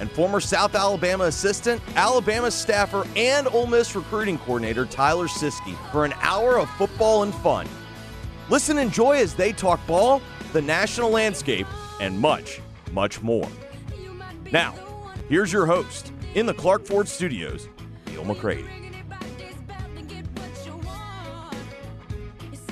and former South Alabama assistant, Alabama staffer, and Ole Miss recruiting coordinator Tyler Siskey for an hour of football and fun. Listen and enjoy as they talk ball, the national landscape, and much, much more. Now, here's your host in the Clark Ford Studios, Neal McCready.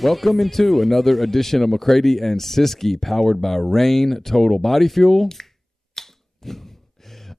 Welcome into another edition of McCready and Siskey, powered by Rain Total Body Fuel.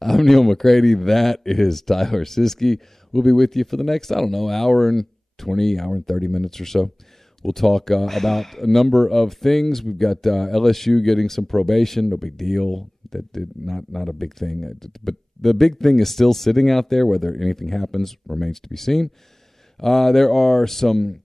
I'm Neal McCready. That is Tyler Siskey. We'll be with you for the next, I don't know, hour and 20, hour and 30 minutes or so. We'll talk uh, about a number of things. We've got uh, LSU getting some probation. No big deal. That did not not a big thing. But the big thing is still sitting out there. Whether anything happens remains to be seen. Uh, there are some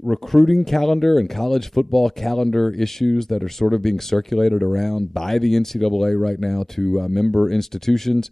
recruiting calendar and college football calendar issues that are sort of being circulated around by the NCAA right now to uh, member institutions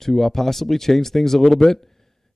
to uh, possibly change things a little bit,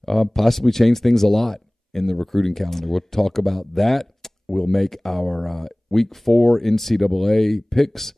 uh, possibly change things a lot in the recruiting calendar. We'll talk about that. We'll make our uh, week four NCAA picks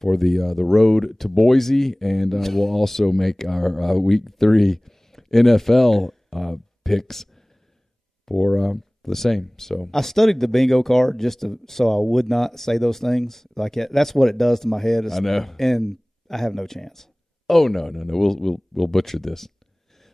for the uh, the road to Boise, and uh, we'll also make our week three NFL picks for the same. So I studied the bingo card just to, so I would not say those things. Like that's what it does to my head. I know, and I have no chance. Oh no, no, no. We'll we'll we'll butcher this.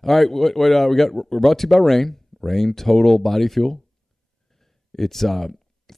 All right, what, what uh, we got? We're brought to you by Rain. Rain Total Body Fuel. It's uh,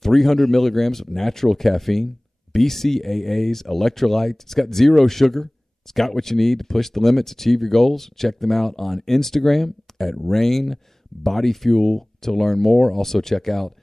300 milligrams of natural caffeine, BCAAs, electrolytes. It's got zero sugar. It's got what you need to push the limits, achieve your goals. Check them out on Instagram at Rain Body Fuel to learn more. Also, check out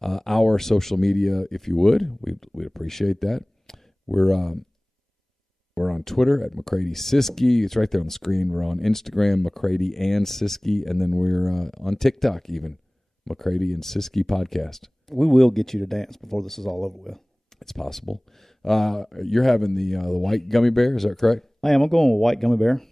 uh, our social media if you would. We'd, we'd appreciate that. We're um, we're on Twitter at McCready Siskey. It's right there on the screen. We're on Instagram, McCready and Siskey, and then we're uh, on TikTok even, McCready and Siskey podcast. We will get you to dance before this is all over with. It's possible. Uh, you're having the uh, the white gummy bear, is that correct? I am. I'm going with white gummy bear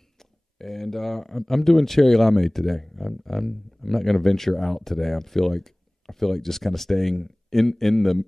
and uh, I'm, I'm doing cherry limeade today. I'm I'm I'm not going to venture out today. I feel like I feel like just kind of staying in in the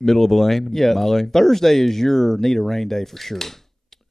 middle of the lane. Yeah, my lane. Thursday is your need a rain day for sure.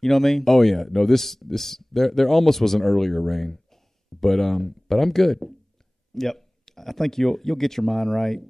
You know what I mean? Oh yeah, no this this there there almost was an earlier rain, but um but I'm good. Yep, I think you'll you'll get your mind right.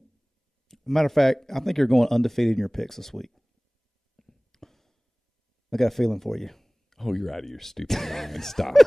Matter of fact, I think you're going undefeated in your picks this week. I got a feeling for you. Oh, you're out of your stupid mind. Stop.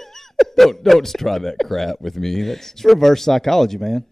don't don't try that crap with me. That's it's reverse psychology, man.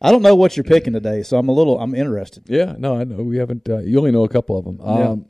I don't know what you're picking today, so I'm a little I'm interested. Yeah, no, I know we haven't. Uh, you only know a couple of them. Um,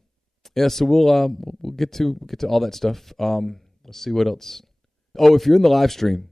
yeah. yeah, so we'll um, we'll get to we'll get to all that stuff. Um, let's see what else. Oh, if you're in the live stream,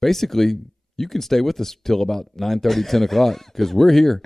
basically you can stay with us till about 9 30, 10 o'clock because we're here.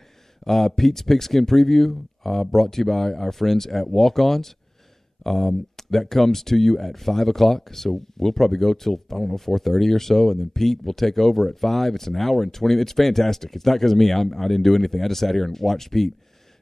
Uh, Pete's Pigskin Preview, uh, brought to you by our friends at Walk Ons. Um, that comes to you at five o'clock. So we'll probably go till I don't know four thirty or so, and then Pete will take over at five. It's an hour and twenty. It's fantastic. It's not because of me. I'm, I did not do anything. I just sat here and watched Pete.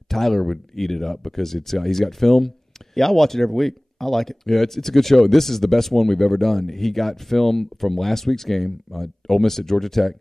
Tyler would eat it up because it's uh, he's got film. Yeah, I watch it every week. I like it. Yeah, it's it's a good show. This is the best one we've ever done. He got film from last week's game, uh, Ole Miss at Georgia Tech.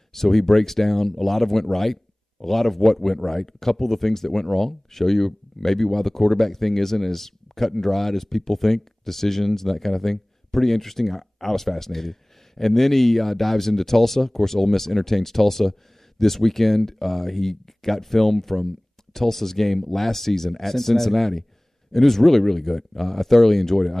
So he breaks down. A lot of went right, a lot of what went right, a couple of the things that went wrong, show you maybe why the quarterback thing isn't as cut and dried as people think, decisions and that kind of thing. Pretty interesting. I, I was fascinated. And then he uh, dives into Tulsa. Of course, Ole Miss entertains Tulsa this weekend. Uh, he got film from Tulsa's game last season at Cincinnati, Cincinnati. and it was really, really good. Uh, I thoroughly enjoyed it. I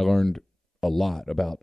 learned a lot about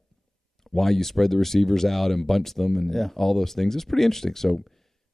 why you spread the receivers out and bunch them and Yeah. all those things. It's pretty interesting. So,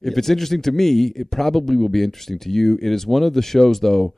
if it's interesting to me, it probably will be interesting to you. It is one of the shows, though.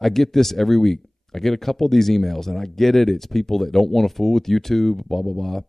I get this every week. I get a couple of these emails, and I get it. It's people that don't want to fool with YouTube, blah blah blah.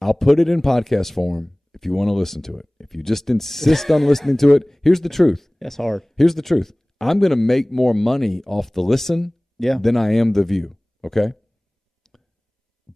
I'll put it in podcast form if you want to listen to it. If you just insist on listening to it, here's the truth. That's hard. Here's the truth. I'm going to make more money off the listen Yeah. than I am the view. Okay.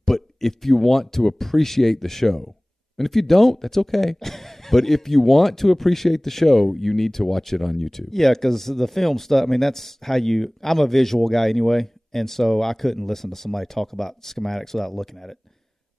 But if you want to appreciate the show, and if you don't, that's okay. but if you want to appreciate the show, you need to watch it on YouTube. Yeah, because the film stuff. I mean, that's how you. I'm a visual guy anyway, and so I couldn't listen to somebody talk about schematics without looking at it.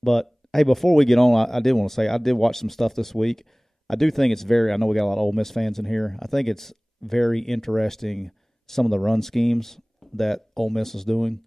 But hey, before we get on, I, I did want to say I did watch some stuff this week. I do think it's very. I know we got a lot of Ole Miss fans in here. I think it's very interesting some of the run schemes that Ole Miss is doing,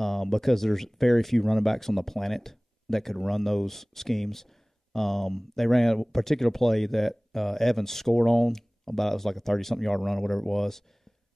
um, because there's very few running backs on the planet that could run those schemes. Um, they ran a particular play that uh, Evans scored on about it was like a thirty something yard run or whatever it was.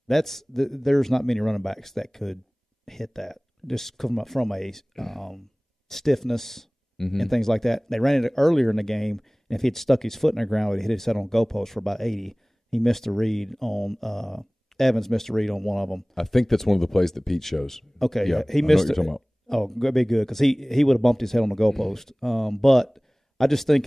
That's th- there's not many running backs that could hit that just come up from a um, stiffness Mhm. and things like that. They ran it earlier in the game, and if he'd stuck his foot in the ground, he'd hit his head on goalpost for about eighty. He missed a read on uh, Evans missed a read on one of them. I think that's one of the plays that Pete shows. Okay, Yeah, he I know missed what it. Oh, good, be good because he he would have bumped his head on the goalpost. Um, but I just think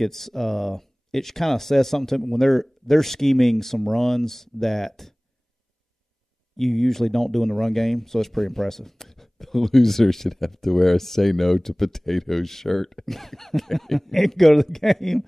it's uh, it kind of says something to me when they're they're scheming some runs that you usually don't do in the run game. So it's pretty impressive. The loser should have to wear a "Say No to Potatoes" shirt. And go to the game.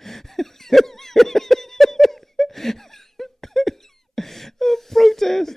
Protest.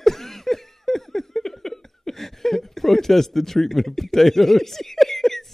Protest the treatment of potatoes.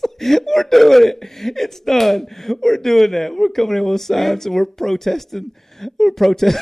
We're doing it. It's done. We're doing that. We're coming in with signs and we're protesting. We're protesting.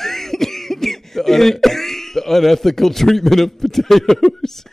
the, un- the unethical treatment of potatoes.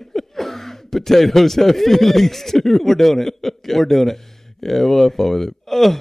potatoes have feelings too. we're doing it. Okay. We're doing it. Yeah, we'll have fun with it.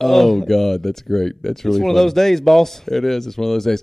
Oh God, that's great. That's really It's one of those days, boss. It is. It's one of those days.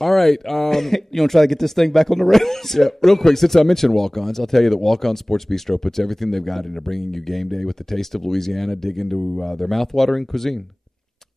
All right. Um, You want to try to get this thing back on the rails? yeah, real quick, since I mentioned walk-ons, I'll tell you that Walk-On Sports Bistro puts everything they've got into bringing you game day with the taste of Louisiana. Dig into uh, their mouth-watering cuisine,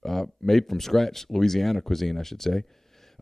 uh, made from scratch, Louisiana cuisine, I should say.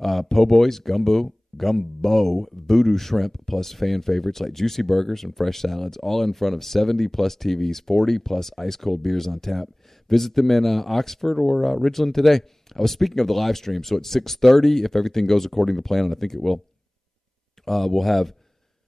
Uh, po' boys, gumbo, gumbo, voodoo shrimp, plus fan favorites like juicy burgers and fresh salads, all in front of 70 plus TVs, 40 plus ice cold beers on tap. Visit them in uh, Oxford or uh, Ridgeland today. I was speaking of the live stream, so at 6:30, if everything goes according to plan, and I think it will, uh, we'll have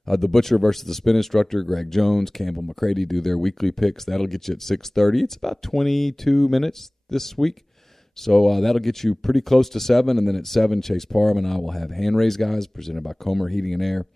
uh, the Butcher versus the Spin Instructor, Greg Jones, Campbell McCready do their weekly picks. That'll get you at 6:30. It's about 22 minutes this week. So uh, that'll get you pretty close to seven, and then at seven, Chase Parham and I will have hand raise guys presented by Comer Heating and Air,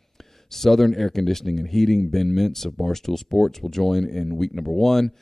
Southern Air Conditioning and Heating. Ben Mintz of Barstool Sports will join in week number one.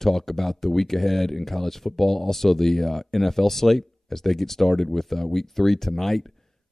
Talk about the week ahead in college football, also the uh, NFL slate as they get started with uh, week three tonight,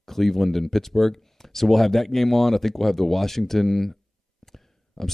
Cleveland and Pittsburgh. So we'll have that game on. I think we'll have the Washington,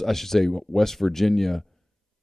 I should say West Virginia,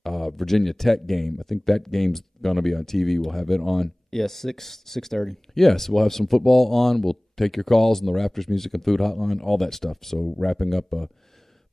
uh, Virginia Tech game. I think that game's going to be on TV. We'll have it on. Yeah, six six thirty. Yes, we'll have some football on. We'll take your calls on the Raptors Music and Food Hotline, all that stuff. So wrapping up a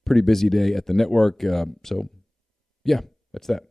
pretty busy day at the network. Uh, so yeah, that's that.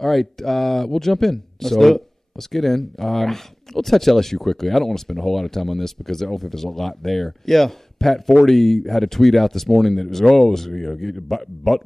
All right, uh, we'll jump in. Let's so do it. let's get in. Um, we'll touch LSU quickly. I don't want to spend a whole lot of time on this because I don't think there's a lot there. Yeah, Pat Forde had a tweet out this morning that it was oh, it was, you know, get- but, but,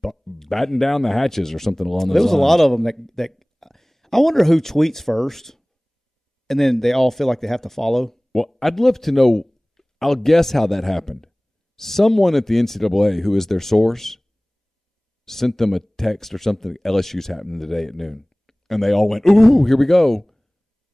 but batten down the hatches or something along those. there was a lot of them that that. I wonder who tweets first, and then they all feel like they have to follow. Well, I'd love to know. I'll guess how that happened. Someone at the NCAA, who is their source, sent them a text or something. LSU's happening today at noon, and they all went, "Ooh, here we go!"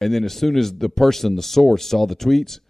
And then as soon as the person, the source, saw the tweets,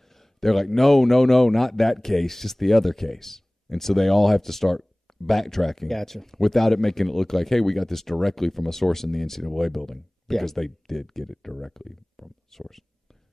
they're like, "No, no, no, not that case, just the other case." And so they all have to start backtracking Gotcha. without it making it look like, "Hey, we got this directly from a source in the NCAA building," Yeah. because they did get it directly from a source.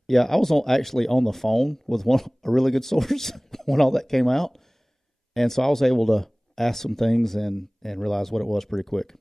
Yeah, I was on, actually on the phone with one a really good source when all that came out, and so I was able to ask some things and and realize what it was pretty quick.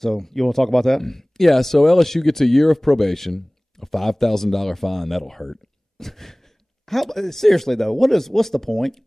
So you want to talk about that? Yeah, so LSU gets a year of probation, a five thousand dollar fine. That'll hurt. How seriously though? What is what's the point?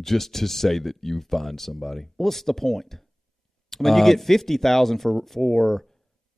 Just to say that you find somebody. What's the point? I mean, you Uh, get fifty thousand for for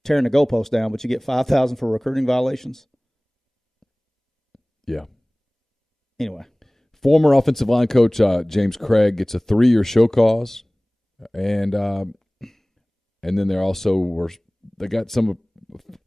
tearing the goalpost down, but you get five thousand for recruiting violations. Yeah. Anyway, Former offensive line coach uh, James Cregg gets a three year show cause, and um, and then there also were they got some.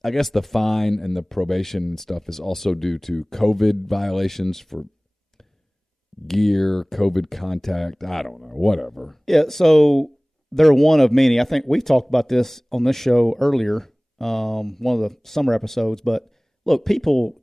I guess the fine and the probation and stuff is also due to COVID violations for gear, COVID contact. I don't know, whatever. yeah. So they're one of many. I think we talked about this on this show earlier, um, one of the summer episodes. But look, people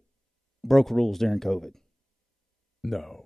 broke rules during COVID. No.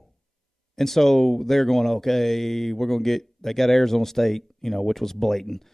And so they're going, okay, we're going to get, they got Arizona State, you know, which was blatant,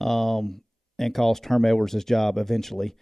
um, and cost Herm Edwards his job eventually.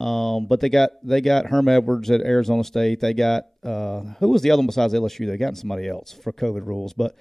Um, but they got, they got Herm Edwards at Arizona State. They got, uh, who was the other one besides LSU? They got somebody else for COVID rules. But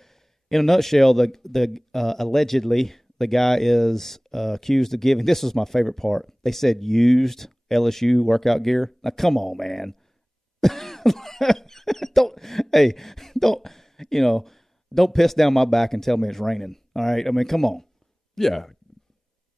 in a nutshell, the, the, uh, allegedly, the guy is uh, accused of giving, this was my favorite part. They said used LSU workout gear. Now, come on, man. don't, hey, don't, you know, don't piss down my back and tell me it's raining. All right. I mean, come on. Yeah.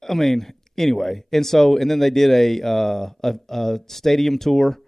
I mean, anyway. And so, and then they did a, uh, a, a stadium tour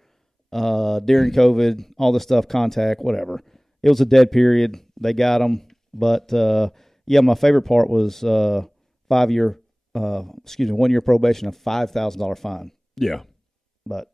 uh, during COVID, all this stuff, contact, whatever. It was a dead period. They got them. But, uh, yeah, my favorite part was uh, five year, uh, excuse me, one year probation, a $5,000 fine. Yeah. But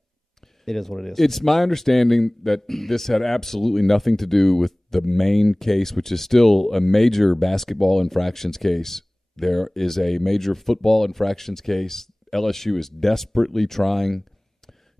it is what it is. It's my understanding that this had absolutely nothing to do with the main case, which is still a major basketball infractions case. There is a major football infractions case. LSU is desperately trying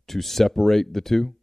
to separate the two.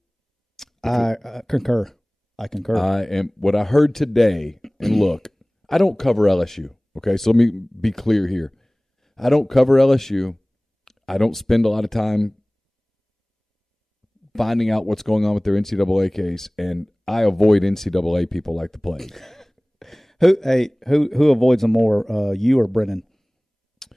I, I concur. I concur. I am what I heard today, and look, I don't cover LSU. Okay, so let me be clear here. I don't cover LSU. I don't spend a lot of time finding out what's going on with their NCAA case, and I avoid NCAA people like the plague. who, hey, who, who avoids them more, uh, you or Brennan?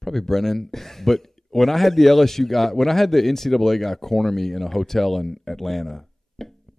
Probably Brennan, but when I had the LSU guy, when I had the NCAA guy corner me in a hotel in Atlanta,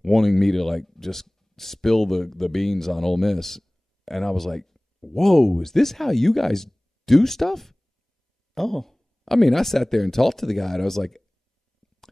wanting me to like just spill the the beans on Ole Miss, and I was like, "Whoa, is this how you guys do stuff?" Oh, I mean, I sat there and talked to the guy, and I was like,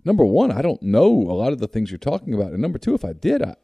"Number one, I don't know a lot of the things you're talking about, and number two, if I did, I,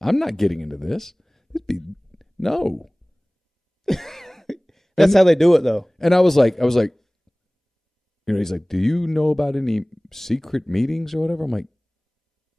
I'm not getting into this. It'd be no." that's how they do it, though. And I was like, I was like, you know, he's like, do you know about any secret meetings or whatever? I'm like,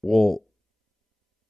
well,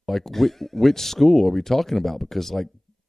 like which, which school are we talking about? Because like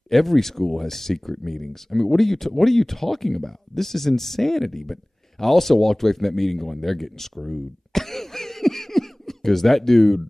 every school has secret meetings. I mean, what are you t- what are you talking about? This is insanity. But I also walked away from that meeting going, they're getting screwed because that dude.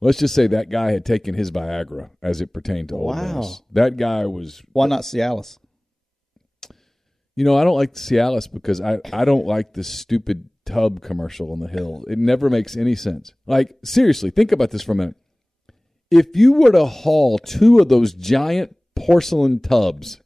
Let's just say that guy had taken his Viagra as it pertained to Ole Wow. Miss. That guy was Why not Cialis? You know, I don't like Cialis because I, I don't like the stupid tub commercial on the hill. It never makes any sense. Like, seriously, think about this for a minute. If you were to haul two of those giant porcelain tubs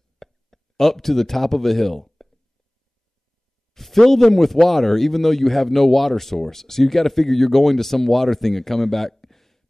up to the top of a hill, fill them with water, even though you have no water source. So you've got to figure you're going to some water thing and coming back,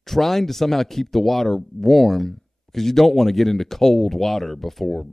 trying to somehow keep the water warm because you don't want to get into cold water before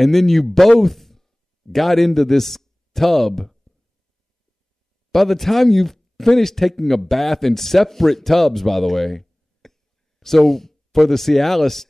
and then you both got into this tub. By the time you finished taking a bath in separate tubs, by the way, so for the Cialis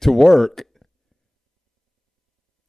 to work,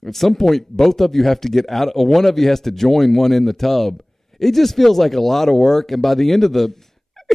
at some point, both of you have to get out, or one of you has to join one in the tub. It just feels like a lot of work, and by the end of the,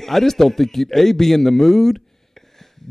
I just don't think you'd a be in the mood.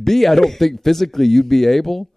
B, I don't think physically you'd be able.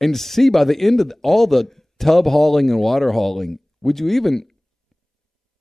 And C, by the end of the, all the tub hauling and water hauling, would you even?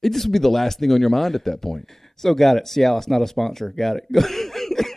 It just would be the last thing on your mind at that point. So got it. Cialis, not a sponsor. Got it.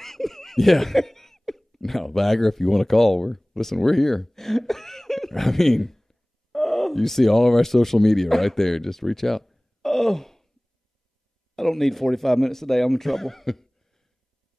Yeah. no, Viagra, if you want to call, we're listen, we're here. I mean, oh. You see all of our social media right there. Just reach out. Oh, I don't need 45 minutes a day. I'm in trouble.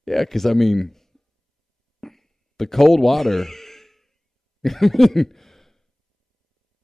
Yeah, because I mean, the cold water. Wouldn't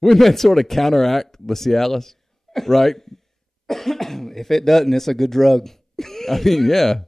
that sort of counteract the Cialis, right? if it doesn't, it's a good drug. I mean, yeah.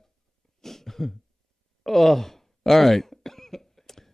Oh, All right.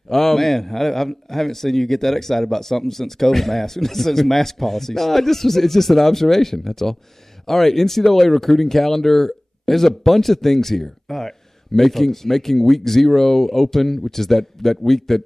Um, man, I, I've- I haven't seen you get that excited about something since COVID mask, since mask policies. No, just was. It's just an observation. That's all. All right. NCAA recruiting calendar. There's a bunch of things here. All right. Making making week zero open, which is that that week that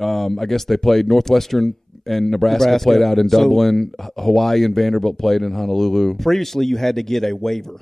um, I guess they played Northwestern and Nebraska, Nebraska. played out in Dublin. H- Hawaii and Vanderbilt played in Honolulu. Previously, you had to get a waiver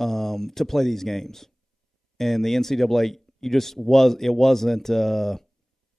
um, to play these games, and the NCAA you just was it wasn't uh,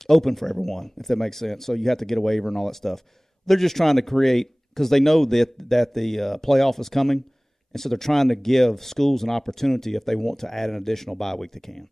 open for everyone, if that makes sense. So you have to get a waiver and all that stuff. They're just trying to create because they know that that the uh, playoff is coming, and so they're trying to give schools an opportunity if they want to add an additional bye week, they can.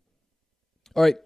All right.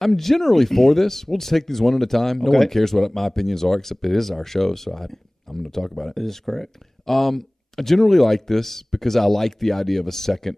I'm generally for this. We'll just take these one at a time. No Okay. one cares what my opinions are, except it is our show, so I, I'm going to talk about it. Is this correct? Um, I generally like this because I like the idea of a second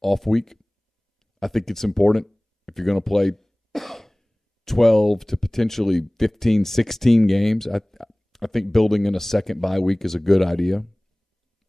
off week. I think it's important if you're going to play 12 to potentially 15, 16 games. I I think building in a second bye week is a good idea.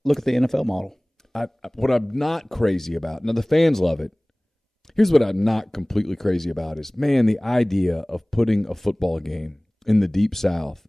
Look at the NFL model. I, what I'm not crazy about, now the fans love it. Here's what I'm not completely crazy about is, man, the idea of putting a football game in the deep south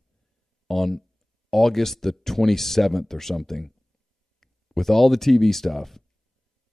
on August the 27th or something with all the TV stuff,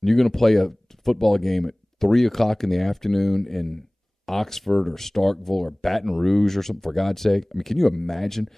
and you're going to play a football game at 3 o'clock in the afternoon in Oxford or Starkville or Baton Rouge or something, for God's sake. I mean, can you imagine?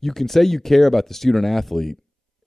You can say you care about the student athlete,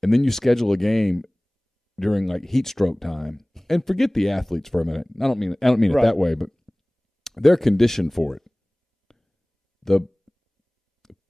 and then you schedule a game during like heat stroke time and forget the athletes for a minute. I don't mean I don't mean Right. it that way, but they're conditioned for it. The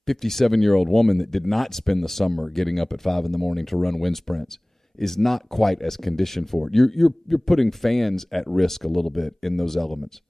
57 year old woman that did not spend the summer getting up at five in the morning to run wind sprints is not quite as conditioned for it. You're you're you're putting fans at risk a little bit in those elements.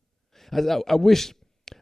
I, I, I wish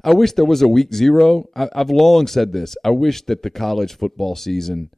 I wish there was a week zero. I, I've long said this. I wish that the college football season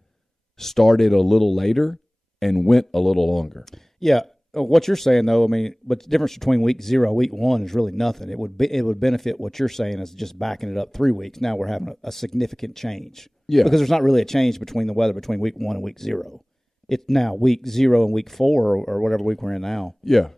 started a little later and went a little longer. Yeah, uh, what you're saying though, I mean, but the difference between week zero, week one is really nothing. It would be, it would benefit what you're saying is just backing it up three weeks. Now we're having a, a significant change. Yeah. because there's not really a change between the weather between week one and week zero. It's now week zero and week four or, or whatever week we're in now. Yeah.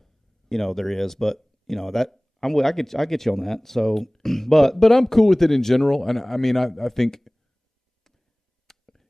You know there is, but you know that I'm I get I get you on that. So, but But I'm cool with it in general. And I mean, I, I think.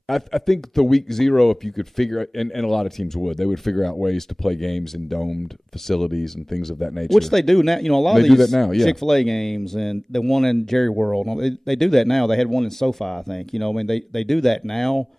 I, I think the week zero, if you could figure, and, and a lot of teams would, they would figure out ways to play games in domed facilities and things of that nature. Which they do now. You know, a lot They of these now, yeah. Chick Fil A games and the one in Jerry World, they, they do that now. They had one in SoFi, I think. You know, I mean, they they do that now.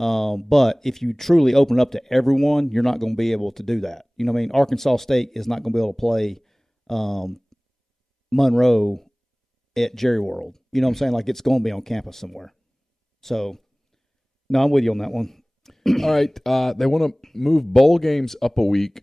Um, but if you truly open up to everyone, you're not going to be able to do that. You know, what I mean, Arkansas State is not going to be able to play um, Monroe at Jerry World. You know what I'm saying? Like it's going to be on campus somewhere. So, no, I'm with you on that one. All right. Uh, they want to move bowl games up a week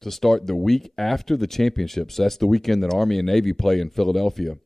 to start the week after the championship. So that's the weekend that Army and Navy play in Philadelphia.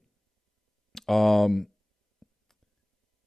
Um,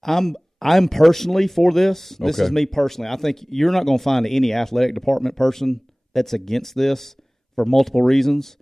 I'm I'm personally for this. This Okay. is me personally. I think you're not going to find any athletic department person that's against this for multiple reasons.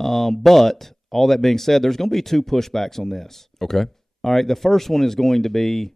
Um, but all that being said, there's going to be two pushbacks on this. okay. All right, the first one is going to be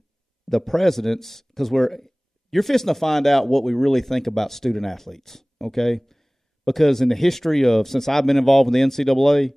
the presidents because we're you're fixing to find out what we really think about student athletes. Okay, because in the history of since I've been involved with the NCAA,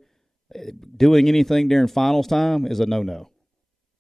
doing anything during finals time is a no no.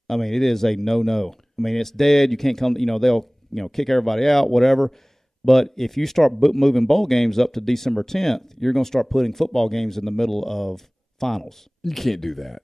I mean, it is a no no. I mean, it's dead. You can't come. You know, they'll you know kick everybody out, whatever. But if you start moving bowl games up to December 10th, you're going to start putting football games in the middle of finals. You can't do that.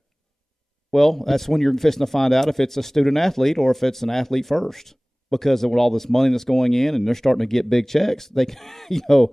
Well, that's when you're fixing to find out if it's a student athlete or if it's an athlete first. Because with all this money that's going in and they're starting to get big checks, they, you know,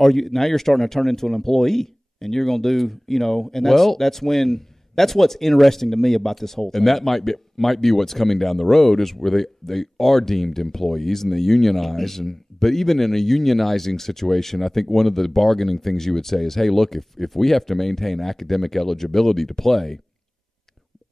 are you now you're starting to turn into an employee and you're going to do, you know, and that's Well- that's when that's what's interesting to me about this whole thing. And that might be might be what's coming down the road is where they, they are deemed employees and they unionize and but even in a unionizing situation, I think one of the bargaining things you would say is, hey, look, if if we have to maintain academic eligibility to play,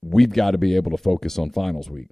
we've got to be able to focus on finals week.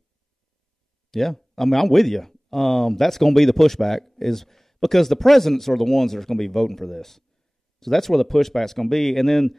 Yeah, I mean, I'm with you. Um, that's going to be the pushback is because the presidents are the ones that are going to be voting for this. So that's where the pushback's going to be, and then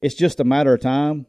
it's just a matter of time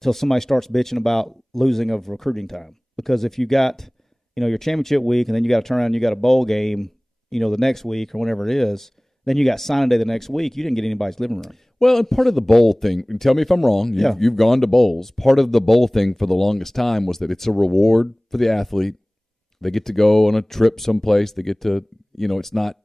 till somebody starts bitching about losing of recruiting time. Because if you got, you know, your championship week, and then you got to turn around, and you got a bowl game, you know, the next week or whatever it is, then you got signing day the next week. You didn't get anybody's living room. Well, and part of the bowl thing, and tell me if I'm wrong, you've, Yeah. you've gone to bowls. Part of the bowl thing for the longest time was that it's a reward for the athlete. They get to go on a trip someplace. They get to, you know, it's not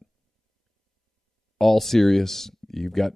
all serious. You've got,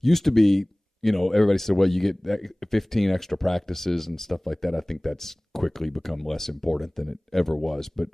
used to be, you know, everybody said, well, you get 15 extra practices and stuff like that. I think that's quickly become less important than it ever was. But,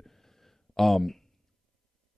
um,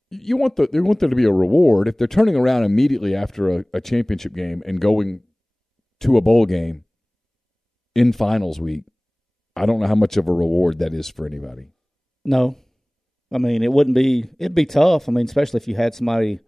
you want the you want there to be a reward if they're turning around immediately after a, a championship game and going to a bowl game in finals week. I don't know how much of a reward that is for anybody. No, I mean it wouldn't be. It'd be tough. I mean, especially if you had somebody,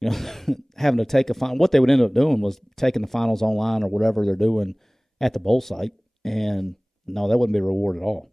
you know, having to take a final. What they would end up doing was taking the finals online or whatever they're doing at the bowl site, and no, that wouldn't be a reward at all.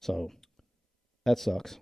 So that sucks.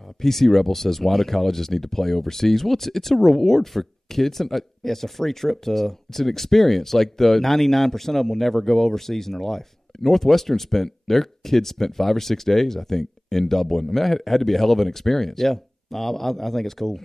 Uh, PC Rebel says, "Why do colleges need to play overseas?" Well, it's it's a reward for kids, and uh, Yeah, it's a free trip to. it's an experience. Like the Ninety nine percent of them will never go overseas in their life. Northwestern spent their kids spent five or six days, I think, in Dublin. I mean, that had, had to be a hell of an experience. Yeah, I, I think it's cool.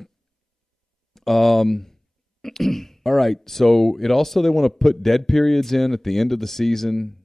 Um. all right. So it also they want to put dead periods in at the end of the season,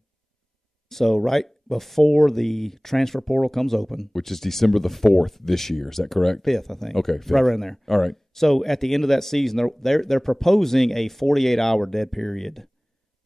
So right before the transfer portal comes open, which is December the fourth this year. Is that correct? fifth, I think. Okay, fifth. right around there. All right. So at the end of that season, they're they're, they're proposing a 48 hour dead period.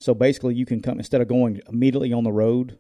So basically, you can come instead of going immediately on the road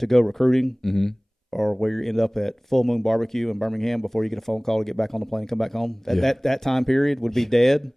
to go recruiting, Mm-hmm. Or where you end up at Full Moon Barbecue in Birmingham before you get a phone call to get back on the plane and come back home. That Yeah. that, that time period would be dead.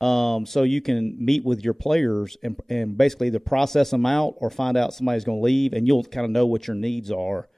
Um, so you can meet with your players and and basically either process them out or find out somebody's going to leave, and you'll kind of know what your needs are,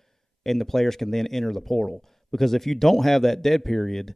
and the players can then enter the portal. Because if you don't have that dead period,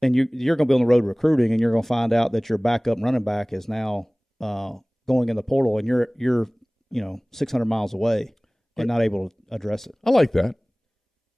then you you're going to be on the road recruiting, and you're going to find out that your backup running back is now uh, going in the portal, and you're you're you know 600 miles away and not able to address it. I like that.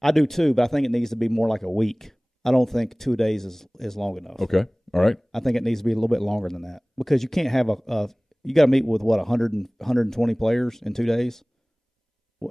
I do too, but I think it needs to be more like a week. I don't think two days is is long enough. Okay. All right. I think it needs to be a little bit longer than that because you can't have a, a you got to meet with what 100 and, 120 players in two days,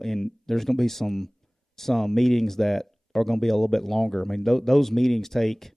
and there's going to be some some meetings that are going to be a little bit longer. I mean, th- those meetings take.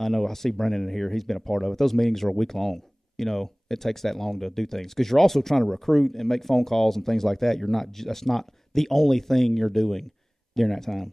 I know I see Brendan in here; he's been a part of it. Those meetings are a week long. You know, it takes that long to do things because you're also trying to recruit and make phone calls and things like that. You're not. That's not the only thing you're doing during that time.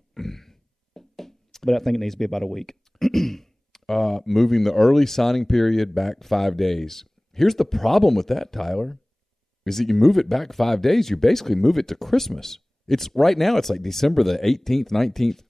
But I think it needs to be about a week. Uh, moving the early signing period back five days. Here's the problem with that, Tyler, is that you move it back five days. You basically move it to Christmas. It's right now. It's like December the 18th, 19th.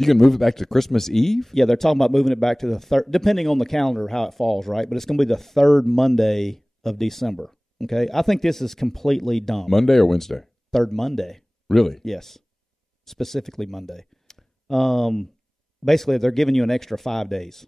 You can move it back to Christmas Eve. Yeah, they're talking about moving it back to the third, depending on the calendar how it falls, right? But it's going to be the third Monday of December. Okay, I think this is completely dumb. Monday or Wednesday? third Monday, Really? yes, specifically Monday. Um, basically, they're giving you an extra five days,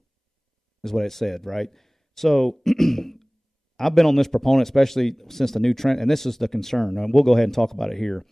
is what it said, right? So, I've been on this proponent, especially since the new trend, and this is the concern. And we'll go ahead and talk about it here.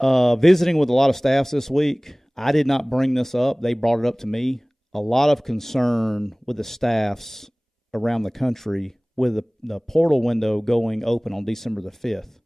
Uh, visiting with a lot of staffs this week, I did not bring this up. They brought it up to me. A lot of concern with the staffs around the country with the, the portal window going open on December the 5th.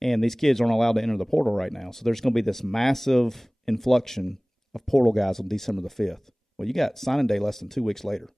And these kids aren't allowed to enter the portal right now. So there's going to be this massive inflection of portal guys on December the 5th. Well, you got signing day less than two weeks later.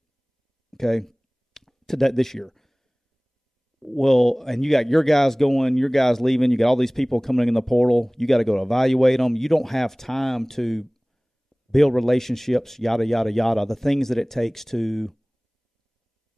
Okay. To that this year. Well, and you got your guys going, your guys leaving, you got all these people coming in the portal. You got to go evaluate them. You don't have time to build relationships, yada, yada, yada. The things that it takes to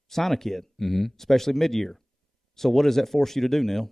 sign a kid, Mm-hmm. especially mid year. So, what does that force you to do, Neal?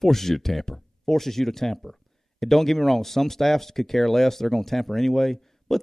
Forces you to tamper. Forces you to tamper. And don't get me wrong, some staffs could care less. They're going to tamper anyway. But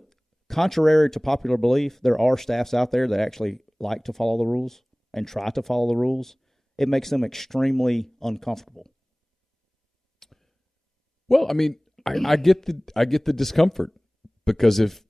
contrary to popular belief, there are staffs out there that actually like to follow the rules and try to follow the rules. It makes them extremely uncomfortable. Well, I mean, I, I get the I get the discomfort because if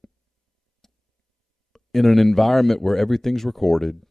in an environment where everything's recorded,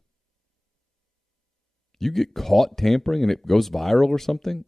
you get caught tampering and it goes viral or something,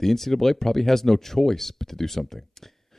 the NCAA probably has no choice but to do something.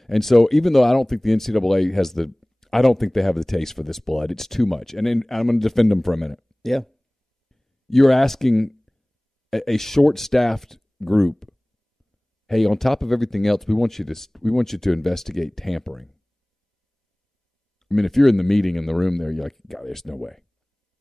And so, even though I don't think the NCAA has the, I don't think they have the taste for this blood. It's too much. And in, I'm going to defend them for a minute. Yeah. You're asking a, a short-staffed group, hey, on top of everything else, we want you to we want you to investigate tampering. I mean, if you're in the meeting in the room there, you're like, God, there's no way.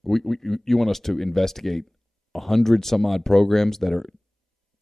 We, we you want us to investigate a hundred some odd programs that are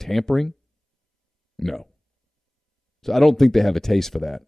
tampering? No. So I don't think they have a taste for that.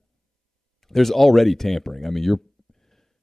There's already tampering. I mean, you're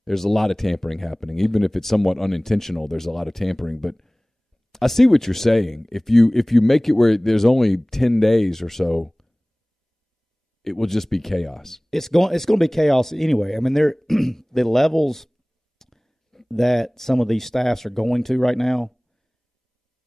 there's a lot of tampering happening, even if it's somewhat unintentional. There's a lot of tampering, but I see what you're saying. If you if you make it where there's only ten days or so, it will just be chaos. It's going it's going to be chaos anyway. I mean, there the levels that some of these staffs are going to right now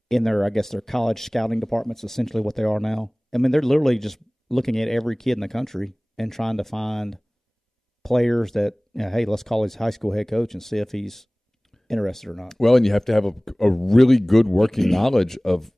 in their I guess their college scouting departments essentially what they are now. I mean, they're literally just looking at every kid in the country and trying to find players that you know, hey, let's call his high school head coach and see if he's interested or not. Well, and you have to have a, a really good working knowledge of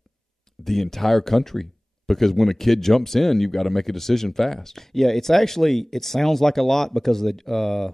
the entire country because when a kid jumps in, you've got to make a decision fast. Yeah, it's actually it sounds like a lot because of the uh,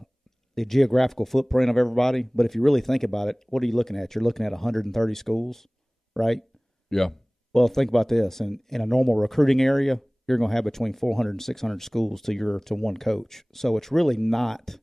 the geographical footprint of everybody, but if you really think about it, what are you looking at? You're looking at 130 schools, right? Yeah. Well, think about this: in in a normal recruiting area, you're going to have between 400 and 600 schools to your to one coach. So it's really not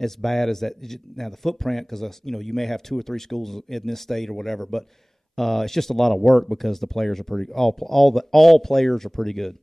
as bad as that. Now the footprint, because uh, you know you may have two or three schools in this state or whatever, but uh, it's just a lot of work because the players are pretty all all the all players are pretty good.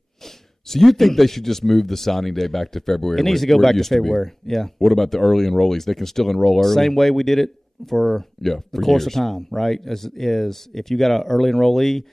So you think they should just move the signing day back to February? It needs to go back to February. To yeah. What about the early enrollees? They can still enroll early. Same way we did it for yeah the course years. of time, right? Is is if you got an early enrollee,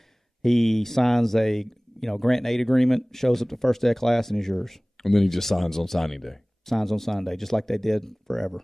he signs a you know grant and aid agreement, shows up the first day of class, and is yours. And then he just signs on signing day. Signs on Sunday, just like they did forever.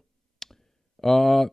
Uh,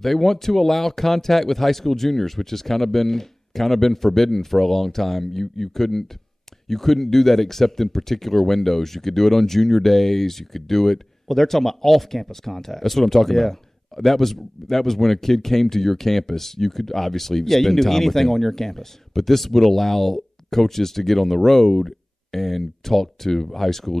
they want to allow contact with high school juniors, which has kind of been kind of been forbidden for a long time. You you couldn't you couldn't do that except in particular windows. You could do it on junior days. You could do it. Well, they're talking about off-campus contact. That's what I'm talking Yeah. about. That was that was when a kid came to your campus. You could obviously yeah, you can do anything on your campus. but this would allow coaches to get on the road and talk to high school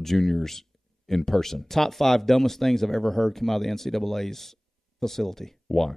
juniors in person. Top five dumbest things I've ever heard come out of the NCAA's facility. Why?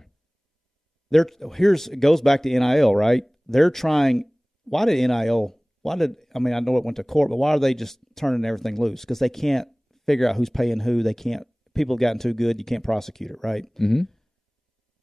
They're here's it goes back to NIL, right? They're trying. Why did NIL? Why did I mean? I know it went to court, but why are they just turning everything loose? Because they can't figure out who's paying who. They can't. People have gotten too good. You can't prosecute it, right? Mm-hmm.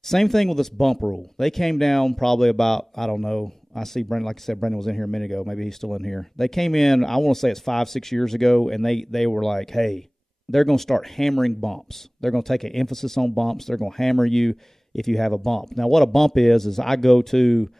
Same thing with this bump rule. They came down probably about I don't know. I see Brendan, like I said, Brendan was in here a minute ago. Maybe he's still in here. They came in. I want to say it's five, six years ago, and they they were like, hey, they're going to start hammering bumps. They're going to take an emphasis on bumps. They're going to hammer you if you have a bump. Now, what a bump is is I go to,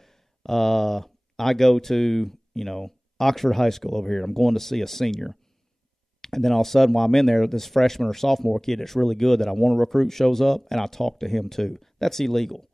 uh, I go to you know Oxford High School over here. I'm going to see a senior. And then all of a sudden, while I'm in there, this freshman or sophomore kid that's really good that I want to recruit shows up, and I talk to him too. That's illegal.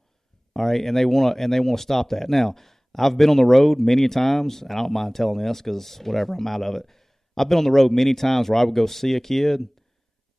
All right, and they want to and they want to stop that. Now, I've been on the road many times, and I don't mind telling this because whatever, I'm out of it. I've been on the road many times where I would go see a kid,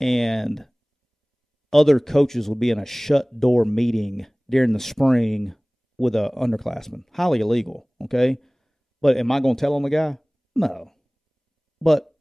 and other coaches would be in a shut door meeting during the spring with a underclassman. Highly illegal. Okay, but am I going to tell on the guy? No. But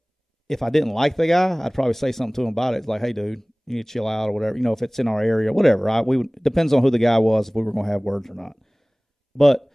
if I didn't like the guy, I'd probably say something to him about it. It's like, hey, dude, you need to chill out or whatever. You know, if it's in our area, whatever. I, we would, depends on who the guy was if we were going to have words or not. But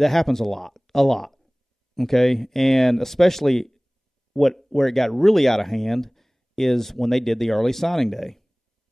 that happens a lot, a lot. Okay, and especially what where it got really out of hand is when they did the early signing day.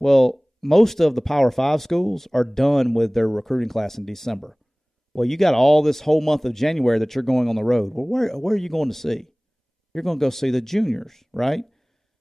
Well, most of the Power Five schools are done with their recruiting class in December. Well, you got all this whole month of January that you're going on the road. Well, where where are you going to see? You're going to go see the juniors, right?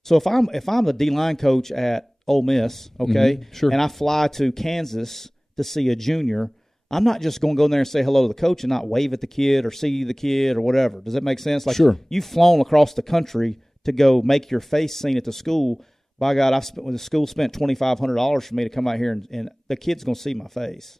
So if I'm if I'm the D line coach at Ole Miss, okay, Mhm, sure. and I fly to Kansas to see a junior, I'm not just going to go in there and say hello to the coach and not wave at the kid or see the kid or whatever. Does that make sense? Like Sure. you've flown across the country to go make your face seen at the school. By God, I've spent when the school spent twenty five hundred dollars for me to come out here and, and the kid's going to see my face.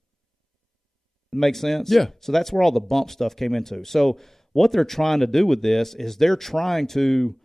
It makes sense. Yeah. So that's where all the bump stuff came into. So what they're trying to do with this is they're trying to.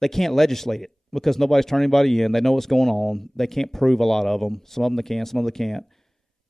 They can't legislate it because nobody's turning anybody in. They know what's going on. They can't prove a lot of them. Some of them they can, some of them they can't.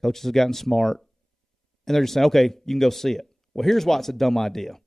Coaches have gotten smart, and they're just saying, "Okay, you can go see it." Well, here's why it's a dumb idea.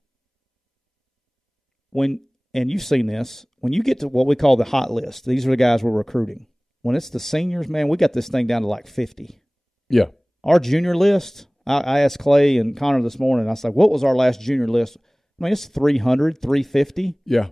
when and you've seen this when you get to what we call the hot list. These are the guys we're recruiting. When it's the seniors, man, we got this thing down to like fifty. Yeah. Our junior list. I, I asked Clay and Connor this morning. I was like, "What was our last junior list?" I mean, it's 300, 350. Yeah.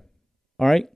All right.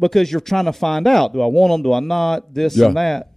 Because you're trying to find out do I want them? Do I not? This Yeah. and that.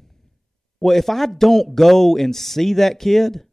Well, if I don't go and see that kid,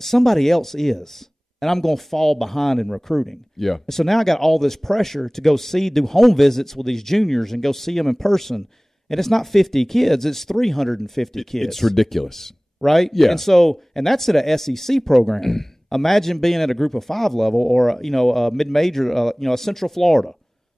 somebody else is. And I'm going to fall behind in recruiting. Yeah. And so now I got all this pressure to go see, do home visits with these juniors and go see them in person. And it's not 50 kids, it's 350 kids It's ridiculous. right? Yeah. And so, and that's at a SEC program. Imagine being at a Group of Five level, or a, you know, a mid-major, uh, you know, a Central Florida,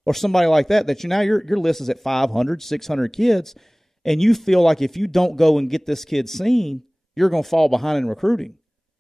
or somebody like that. That you now your your list is at 500, 600 kids, and you feel like if you don't go and get this kid seen, you're going to fall behind in recruiting.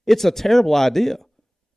It's a terrible idea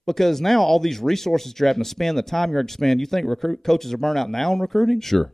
because now all these resources you're having to spend, the time you're having to spend. You think recruit coaches are burnt out now in recruiting? Sure.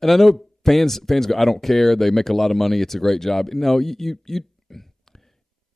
And I know fans fans go, I don't care. They make a lot of money. It's a great job. No, you you you,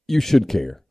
you should care.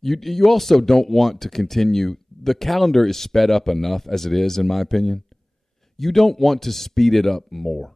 You you also don't want to continue. The calendar is sped up enough as it is, in my opinion. You don't want to speed it up more.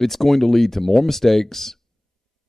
It's going to lead to more mistakes.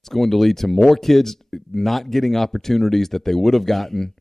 It's going to lead to more kids not getting opportunities that they would have gotten.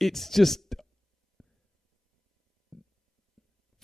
It's just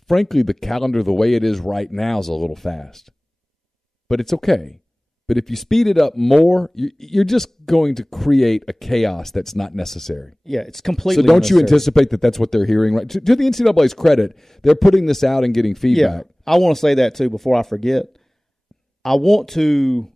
frankly, the calendar the way it is right now is a little fast, but it's okay. But if you speed it up more, you- you're just going to create a chaos that's not necessary. Yeah, it's completely. So don't you anticipate that that's what they're hearing? Right? To, to the NCAA's credit, they're putting this out and getting feedback. Yeah, I want to say that too before I forget. I want to,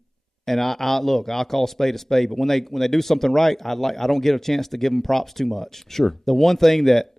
and I, I look. I'll call spade a spade. But when they when they do something right, I like. I don't get a chance to give them props too much. Sure. The one thing that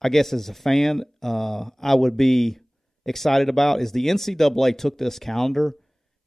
I guess as a fan, uh, I would be excited about is the NCAA took this calendar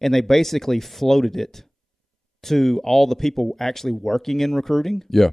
and they basically floated it to all the people actually working in recruiting. Yeah.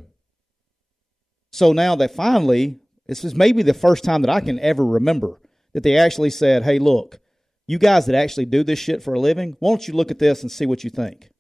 So now that finally, this is maybe the first time that I can ever remember that they actually said, hey, look, you guys that actually do this shit for a living, why don't you look at this and see what you think?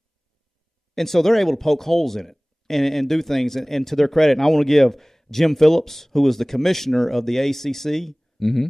And so they're able to poke holes in it and, and do things. And, and to their credit, and I want to give Jim Phillips, who was the commissioner of the ACC, Mm-hmm.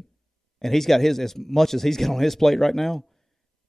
and he's got his, as much as he's got on his plate right now,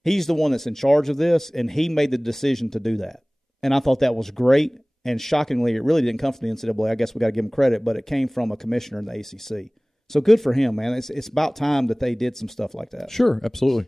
he's the one that's in charge of this, and he made the decision to do that. And I thought that was great. And shockingly, it really didn't come from the NCAA. I guess we got to give him credit, but it came from a commissioner in the ACC. So good for him, man. It's it's about time that they did some stuff like that. Sure, absolutely.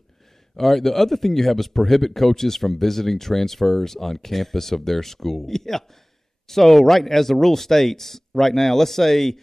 All right. The other thing you have is prohibit coaches from visiting transfers on campus of their school. Yeah. So right as the rule states right now, let's say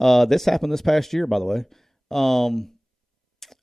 uh, this happened this past year, by the way, um,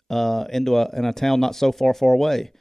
uh, into a in a town not so far far away.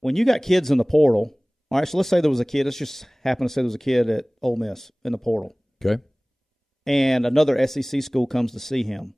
When you got kids in the portal, all right. So let's say there was a kid. Let's just happen to say there was a kid at Ole Miss in the portal, Okay. and another SEC school comes to see him.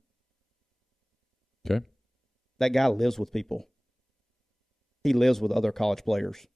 Okay. That guy lives with people. He lives with other college players.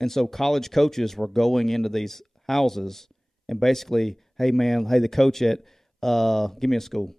And so college coaches were going into these houses and basically, hey man, hey the coach at uh give me a school.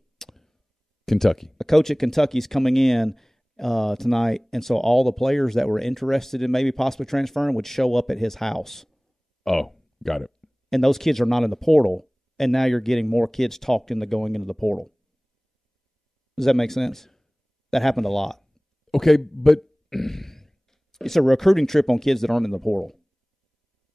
Kentucky. A coach at Kentucky's coming in uh tonight and so all the players that were interested in maybe possibly transferring would show up at his house. Oh, got it. And those kids are not in the portal and now you're getting more kids talked into going into the portal. Does that make sense? That happened a lot. Okay, but It's a recruiting trip on kids that aren't in the portal.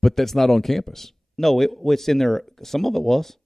but that's not on campus. No, it, it's in their. Some of it was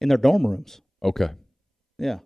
in their dorm rooms. Okay. Yeah,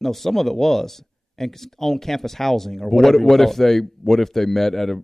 no, some of it was, and on campus housing or what what if it. they what if they met at a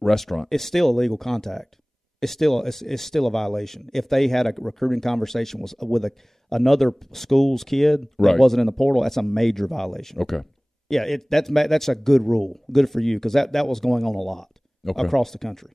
restaurant? It's still illegal contact. It's still it's, it's still a violation. If they had a recruiting conversation was with a another school's kid that Right. wasn't in the portal, that's a major violation. Okay. Yeah, it, that's that's a good rule. Good for you because that that was going on a lot Okay. across the country.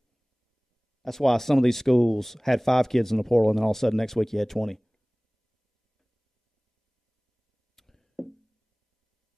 That's why some of these schools had five kids in the portal, and then all of a sudden next week you had twenty.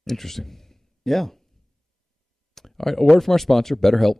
Interesting. Yeah. All right, a word from our sponsor, BetterHelp.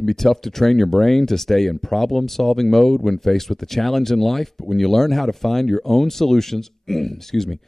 Can be tough to train your brain to stay in problem solving mode when faced with a challenge in life, but when you learn how to find your own solutions, excuse me,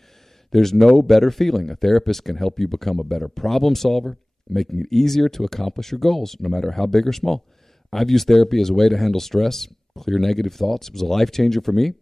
there's no better feeling. A therapist can help you become a better problem solver, making it easier to accomplish your goals, no matter how big or small. I've used therapy as a way to handle stress, clear negative thoughts. It was a life changer for me.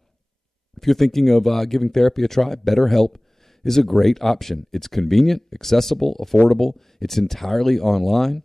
If you're thinking of uh, giving therapy a try, BetterHelp is a great option. It's convenient, accessible, affordable. It's entirely online.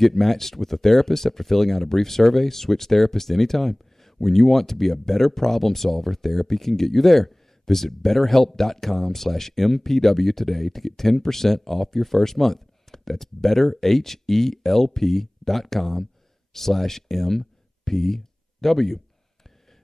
Get matched with a therapist after filling out a brief survey. Switch therapist anytime. When you want to be a better problem solver, therapy can get you there. Visit betterhelp.com slash MPW today to get 10% off your first month. That's betterhelp.com slash MPW.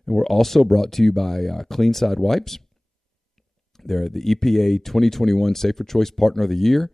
And we're also brought to you by uh, Cleanside Wipes. They're the EPA 2021 Safer Choice Partner of the Year.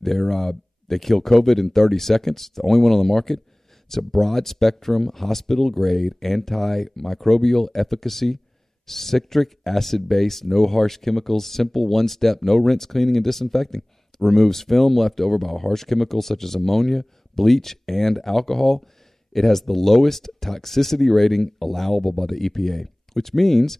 They're, uh, they kill COVID in 30 seconds. It's the only one on the market. It's a broad spectrum, hospital grade, antimicrobial efficacy, citric acid based, no harsh chemicals, simple one step, no rinse, cleaning, and disinfecting. Removes film left over by harsh chemicals such as ammonia, bleach, and alcohol. It has the lowest toxicity rating allowable by the EPA, which means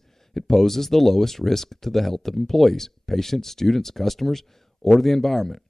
it poses the lowest risk to the health of employees, patients, students, customers, or the environment.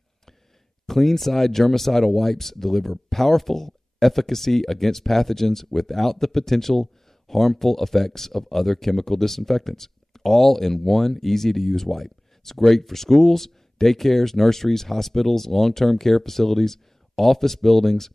Cleanside germicidal wipes deliver powerful efficacy against pathogens without the potential harmful effects of other chemical disinfectants, all in one easy to use wipe. It's great for schools, daycares, nurseries, hospitals, long term care facilities, office buildings,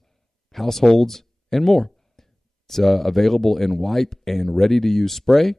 households, and more. It's uh, available in wipe and ready to use spray.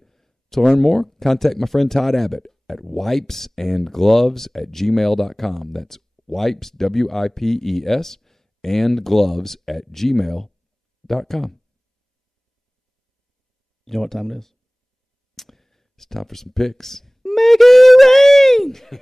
To learn more, contact my friend Todd Abbott at wipesandgloves at gmail.com. That's wipes, W I P E S, and gloves at gmail.com. You know what time it is? It's time for some picks. Make it rain.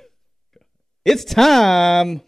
it's time.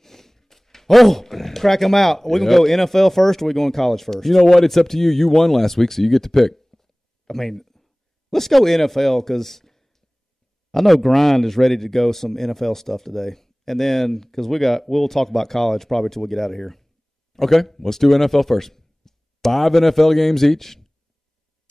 Oh, crack them out. Are we Yep. gonna go NFL first, or we going college first? You know what? It's up to you. You won last week, so you get to pick. I mean, let's go NFL because I know Grind is ready to go some NFL stuff today, and then because we got we'll talk about college probably till we get out of here. Okay, let's do NFL first. Five NFL games each.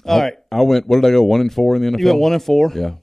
All I- right, I went. What did I go? One and four in the NFL. you went one and four. Yeah.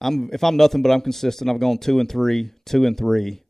I'm if I'm nothing but I'm consistent. I've gone two and three, two and three.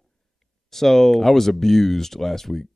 So I was abused last week.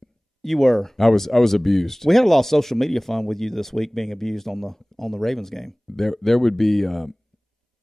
you were. I was. I was abused. We had a lot of social media fun with you this week being abused on the on the Ravens game. There, there would be, um,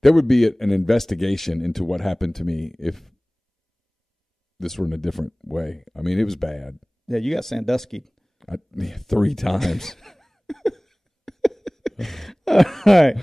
there would be an investigation into what happened to me if this were in a different way. I mean, it was bad. Yeah, you got Sandusky. I, three times. All right,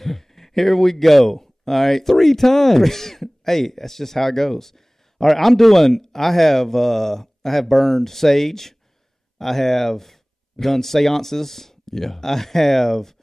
here we go. All right, three times. hey, that's just how it goes. All right, I'm doing. I have uh I have burned sage. I have done seances. Yeah. I have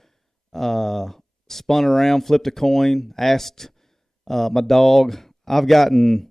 uh spun around, flipped a coin, asked uh, my dog. I've gotten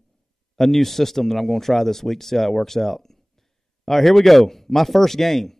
a new system that I'm going to try this week to see how it works out. All right, here we go. My first game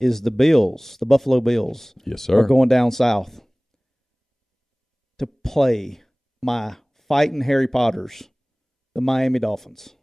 is the Bills, the Buffalo Bills Yes, sir. are going down south to play my fighting Harry Potters, the Miami Dolphins.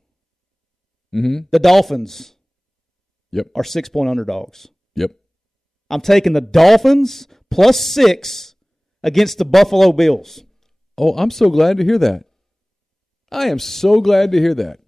mm-hmm. The Dolphins Yep. are six point underdogs. Yep. I'm taking the Dolphins plus six against the Buffalo Bills. Oh, I'm so glad to hear that. I am so glad to hear that.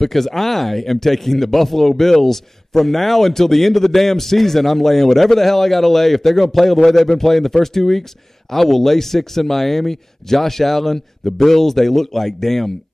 Because I am taking the Buffalo Bills from now until the end of the damn season. I'm laying whatever the hell I got to lay. If they're going to play the way they've been playing the first two weeks, I will lay six in Miami. Josh Allen, the Bills, they look like damn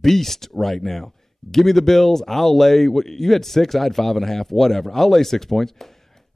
beast right now. Give me the Bills. I'll lay. You had six. I had five and a half. Whatever. I'll lay six points.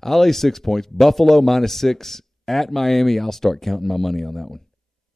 I'll lay six points. Buffalo minus six at Miami. I'll start counting my money on that one.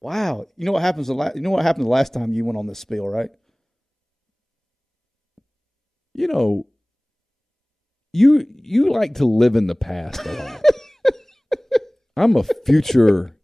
Wow. You know what happens the la- you know what happened the last time you went on this spiel, right? you know, you you like to live in the past a lot. I'm a future.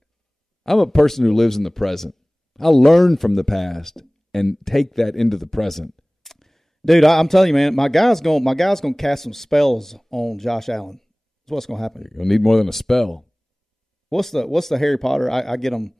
I'm a person who lives in the present. I learn from the past and take that into the present. Dude, I, I'm telling you, man, my guy's going my guy's going to cast some spells on Josh Allen. That's what's going to happen. You'll need more than a spell. What's the what's the Harry Potter? I, I get them.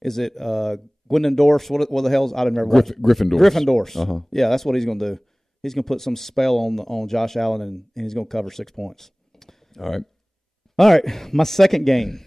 Is it uh Gwendolyn's? What what the hell's I don't remember. Griff, Gryffindor. Gryffindors. Uh-huh. Yeah, that's what he's going to do. He's going to put some spell on the, on Josh Allen, and, and he's going to cover six points. All right. All right, my second game.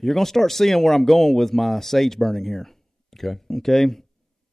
You're going to start seeing where I'm going with my sage burning here. Okay. Okay,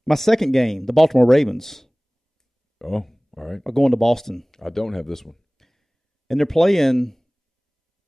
my second game, the Baltimore Ravens Oh, all right. are going to Boston, I don't have this one. and they're playing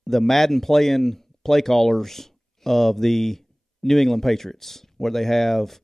the Madden playing play callers of the New England Patriots, where they have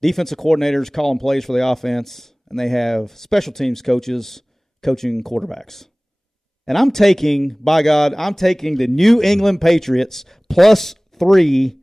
defensive coordinators calling plays for the offense, and they have special teams coaches coaching quarterbacks. And I'm taking, by God, I'm taking the New England Patriots plus three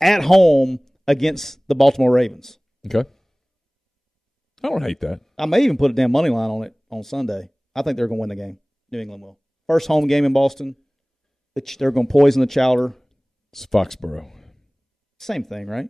at home against the Baltimore Ravens. Okay. I don't hate that. I may even put a damn money line on it on Sunday. I think they're going to win the game. New England will. First home game in Boston. They're going to poison the chowder. It's Foxborough. Same thing, right?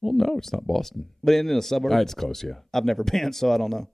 Well, no, it's not Boston. But in the suburb. Ah, it's close, yeah. I've never been, so I don't know.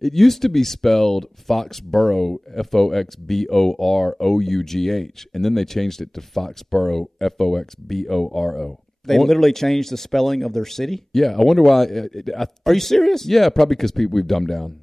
It used to be spelled Foxboro, F O X B O R O U G H, and then they changed it to Foxborough, F O X B O R O. They won- literally changed the spelling of their city. Yeah, I wonder why. It, it- I, Are you serious? yeah, probably because people we've dumbed down.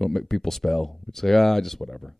Don't make people spell. We say ah, just whatever.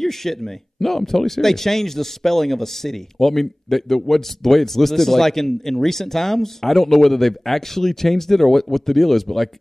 You're shitting me. No, I'm totally serious. They changed the spelling of a city. well, I mean, the, the, what's the way it's listed? This is like, in, in recent times. I don't know whether they've actually changed it or what, what the deal is, but like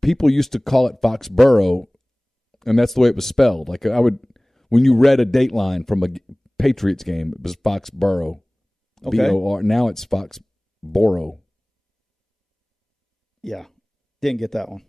people used to call it Foxborough, and that's the way it was spelled. Like I would, when you read a dateline from a Patriots game, it was Foxborough, B Okay. O R. Now it's Foxboro. Yeah. Didn't get that one.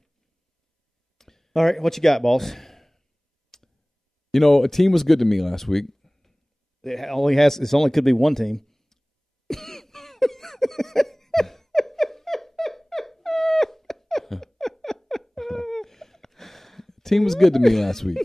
All right. What you got, boss? You know, a team was good to me last week. It only has. It only could be one team. Team was good to me last week,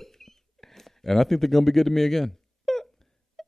and I think they're going to be good to me again.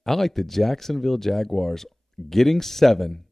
I like the Jacksonville Jaguars getting seven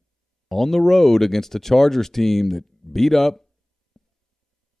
on the road against a Chargers team that beat up.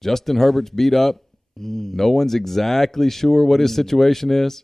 Justin Herbert's beat up. Mm. No one's exactly sure what his mm. situation is.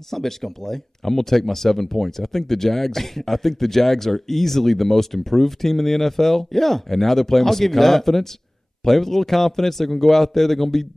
Some bitch gonna play. I'm gonna take my seven points. I think the Jags. I think the Jags are easily the most improved team in the NFL. Yeah. And now they're playing with I'll some you that. confidence. Playing with a little confidence. They're to go out there. They're going to be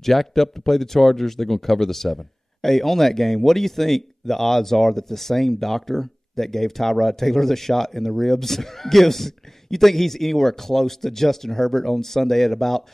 jacked up to play the Chargers. They're going to cover the seven. Hey, on that game, what do you think the odds are that the same doctor that gave Tyrod Taylor the shot in the ribs gives? You think he's anywhere close to Justin Herbert on Sunday at about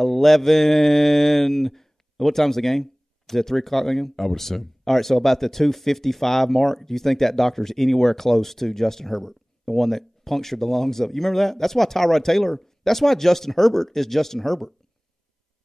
eleven? What time's the game? Is it three o'clock game? I would assume. All right, so about the two fifty five mark. Do you think that doctor's anywhere close to Justin Herbert, the one that punctured the lungs of? You remember that? That's why Tyrod Taylor. That's why Justin Herbert is Justin Herbert.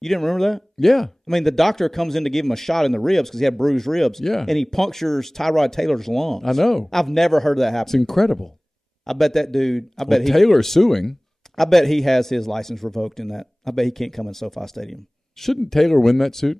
You didn't remember that? Yeah. I mean, the doctor comes in to give him a shot in the ribs because he had bruised ribs. Yeah. And he punctures Tyrod Taylor's lungs. I know. I've never heard that happen. It's incredible. I bet that dude. I Well, bet he. Taylor's suing. I bet he has his license revoked in that. I bet he can't come in SoFi Stadium. Shouldn't Taylor win that suit?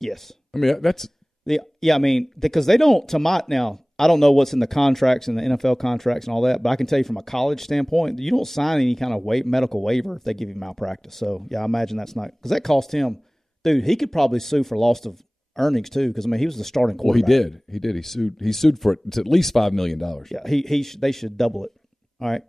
Yes. I mean, that's The yeah, I mean, because they don't. To my now, I don't know what's in the contracts and the NFL contracts and all that, but I can tell you from a college standpoint, you don't sign any kind of wa- medical waiver if they give you malpractice. So yeah, I imagine that's not because that cost him, dude. He could probably sue for loss of earnings too, because I mean he was the starting quarterback. well. He did. He did. He sued. He sued for it. It's at least five million dollars. Yeah, he he sh- they should double it. All right.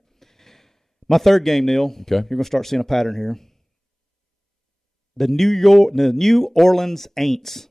My third game, Neal. Okay. You're gonna start seeing a pattern here. The New York, the New Orleans Aints,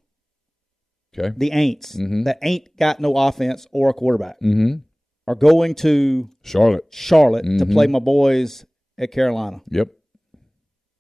Okay. the Aints Mhm. that ain't got no offense or a quarterback, Mm-hmm. are going to Charlotte. Charlotte to Mhm. play my boys at Carolina. Yep.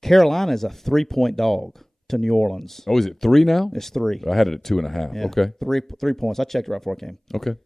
Carolina is a three point dog to New Orleans. Oh, is it three now? It's three. I had it at two and a half. Yeah, Okay. three three points. I checked it right before I came. Okay.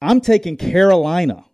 I'm taking Carolina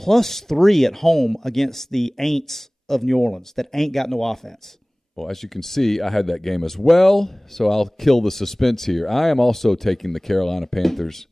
plus three at home against the Aints of New Orleans that ain't got no offense. Well, as you can see, I had that game as well, so I'll kill the suspense here. I am also taking the Carolina Panthers.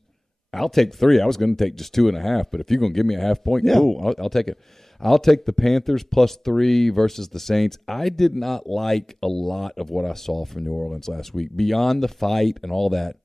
I'll take three. I was going to take just two and a half, but if you're going to give me a half point, Yeah. cool. I'll, I'll take it. I'll take the Panthers plus three versus the Saints. I did not like a lot of what I saw from New Orleans last week. Beyond the fight and all that,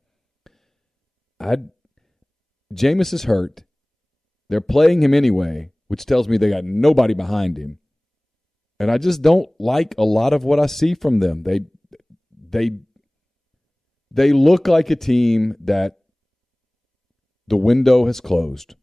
I Jameis is hurt. They're playing him anyway, which tells me they got nobody behind him and I just don't like a lot of what I see from them. They they they look like a team that the window has closed.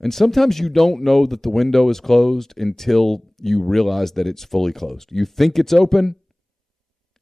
And sometimes you don't know that the window is closed until you realize that it's fully closed. You think it's open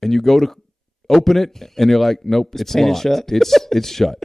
and you go to open it and you're like, nope, it's, painted locked. shut. It's it's shut.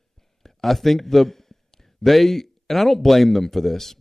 I think the they and I don't blame them for this.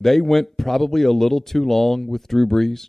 They went probably a little too long with Drew Brees.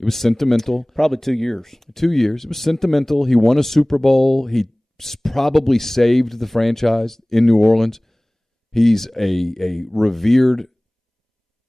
It was sentimental. Probably two years. Two years. It was sentimental. He won a Super Bowl. He probably saved the franchise in New Orleans. He's a a revered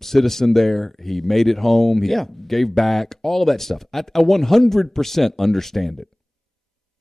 citizen there. He made it home. He Yeah. gave back. All of that stuff. I, I 100% understand it,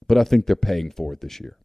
but I think they're paying for it this year.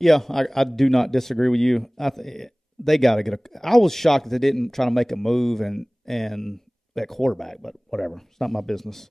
Yeah, I, I do not disagree with you. I th- they got to get a. I was shocked that they didn't try to make a move and and that quarterback, but whatever. It's not my business.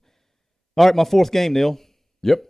All right, my fourth game, Neal. Yep.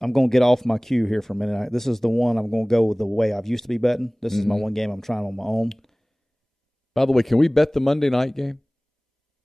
I'm going to get off my cue here for a minute. I- This is the one I'm going to go with the way I've used to be betting. This is my Mhm. one game I'm trying on my own. By the way, can we bet the Monday night game?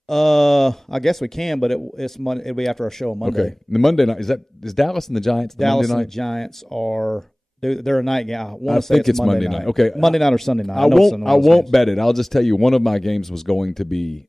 Uh, I guess we can, but it, it's Monday. It'll be after our show on Monday. Okay. The Monday night is that is Dallas and the Giants the Dallas and the Giants are they're, they're a night game. I want I to say think it's, it's Monday night. Okay. Monday night or Sunday night. I it's won't. I one of those won't games. bet it. I'll just tell you one of my games was going to be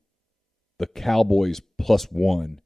the Cowboys plus one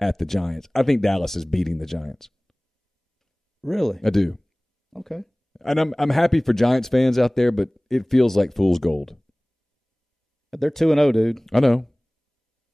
at the Giants. I think Dallas is beating the Giants. Really? I do, Okay. and I'm I'm happy for Giants fans out there, but it feels like fool's gold. They're two and zero, dude, I know.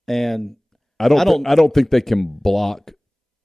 and I don't. I I don't- don't. I don't think they can block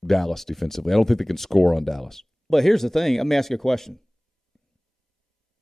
Dallas defensively. I don't think they can score on Dallas. But here's the thing. Let me ask you a question.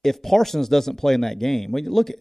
If Parsons doesn't play in that game, when you look at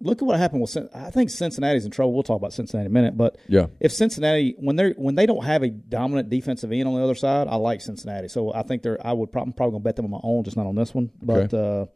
look at what happened with I think Cincinnati's in trouble. We'll talk about Cincinnati in a minute, but Yeah. if Cincinnati when they when they don't have a dominant defensive end on the other side, I like Cincinnati. So I think they're I would probably, probably gonna bet them on my own, just not on this one. But uh,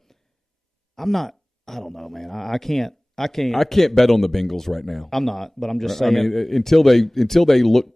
I'm not. I don't know, man. I, I can't. I can't. I can't bet on the Bengals right now. I'm not. But I'm just I saying. mean, uh, until they until they look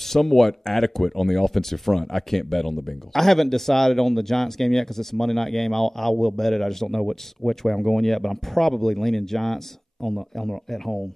somewhat adequate on the offensive front, I can't bet on the Bengals. I haven't decided on the Giants game yet because it's a Monday night game. I'll I will bet it. I just don't know which which way I'm going yet. But I'm probably leaning Giants on the on the at home.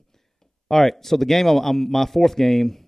All right, so the game I'm, I'm my fourth game.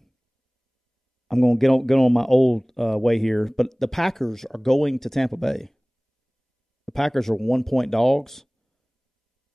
I'm going to get on get on my old uh, way here, but the Packers are going to Tampa Bay. The Packers are one point dogs,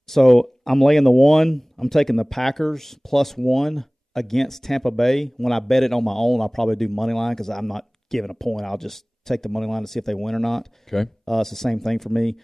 so I'm laying the one. I'm taking the Packers plus one against Tampa Bay. When I bet it on my own, I'll probably do money line because I'm not giving a point. I'll just take the money line to see if they win or not. Okay. Uh, it's the same thing for me.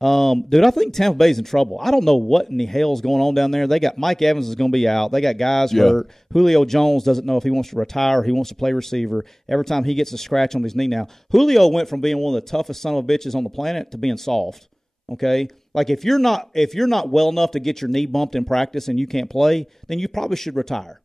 Um, dude, I think Tampa Bay's in trouble. I don't know what in the hell's going on down there. They got Mike Evans is going to be out. They got guys Yeah. hurt. Julio Jones doesn't know if he wants to retire or he wants to play receiver. Every time he gets a scratch on his knee now, Julio went from being one of the toughest son of bitches on the planet to being soft. Okay, like if you're not if you're not well enough to get your knee bumped in practice and you can't play, then you probably should retire.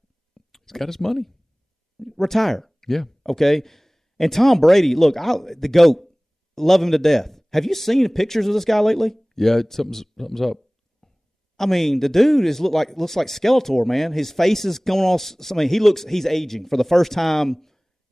He's got his money. Retire. Yeah. Okay. And Tom Brady, look, I, the GOAT, love him to death. Have you seen pictures of this guy lately? Yeah, something's something's up. I mean, the dude is look like looks like Skeletor, man. His face is going all. I mean, he looks he's aging for the first time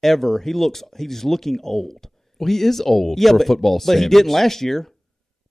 ever. He looks he's looking old. Well, he is old Yeah, for but, football but he didn't last year.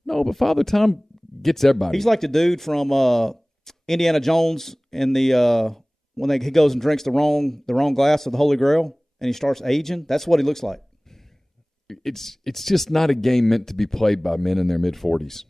No, but Father Time gets everybody. He's like the dude from uh, Indiana Jones and the uh, when they, he goes and drinks the wrong the wrong glass of the Holy Grail and he starts aging. That's what he looks like. it's it's just not a game meant to be played by men in their mid forties.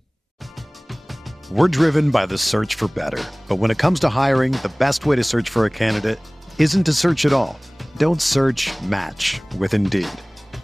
We're driven by the search for better. But when it comes to hiring, the best way to search for a candidate isn't to search at all. Don't search match with Indeed.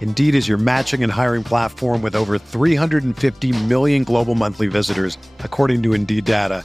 Indeed is your matching and hiring platform with over 350 million global monthly visitors, according to Indeed data,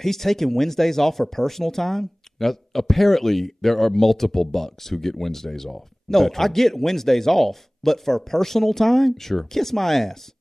he's taking Wednesdays off for personal time. Now, apparently, there are multiple bucks who get Wednesdays off. No, Veterans. I get Wednesdays off, but for personal time, Sure. kiss my ass.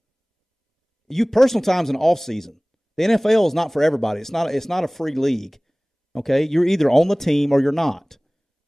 You personal time's an off season. The NFL is not for everybody. It's not. It's not a free league. Okay, you're either on the team or you're not.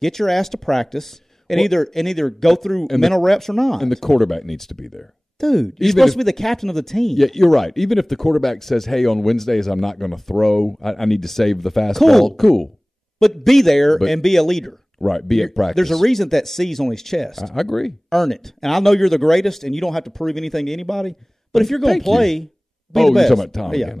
Get your ass to practice and Well- either and either go through and the- mental reps or not. And the quarterback needs to be there. Dude, you're even supposed if- to be the captain of the team. Yeah, you're right. Even if the quarterback says, "Hey, on Wednesdays I'm not going to throw. I, I need to save the fastball." Cool. Cool. But be there But- and be a leader. Right. Be at practice. There's a reason that C's on his chest. I, I agree. Earn it. And I know you're the greatest, and you don't have to prove anything to anybody. But if you're going Thank to you. play, be oh, the you're best. talking about Tom Yeah. again.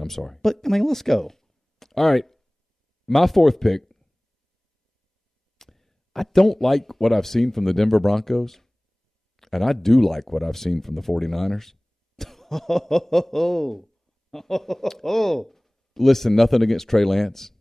I'm sorry. But I mean, let's go. All right. My fourth pick. I don't like what I've seen from the Denver Broncos, and I do like what I've seen from the 49ers. Oh, Listen, nothing against Trey Lance,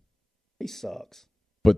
he sucks. but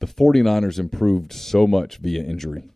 the 49ers improved so much via injury.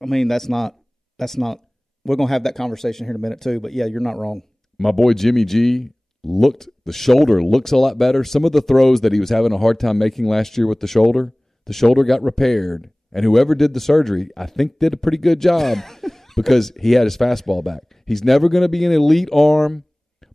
I mean, that's not. That's not. We're gonna have that conversation here in a minute too. But yeah, you're not wrong. My boy Jimmy G looked the shoulder looks a lot better. Some of the throws that he was having a hard time making last year with the shoulder, the shoulder got repaired, and whoever did the surgery, I think did a pretty good job because he had his fastball back. He's never going to be an elite arm,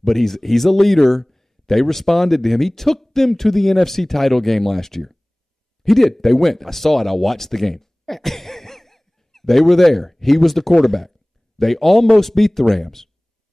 but he's he's a leader. They responded to him. He took them to the NFC title game last year. He did. They went. I saw it. I watched the game. they were there. He was the quarterback. They almost beat the Rams.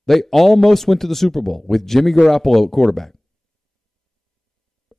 They almost went to the Super Bowl with Jimmy Garoppolo at quarterback.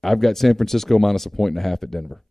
I've got San Francisco minus a point and a half at Denver.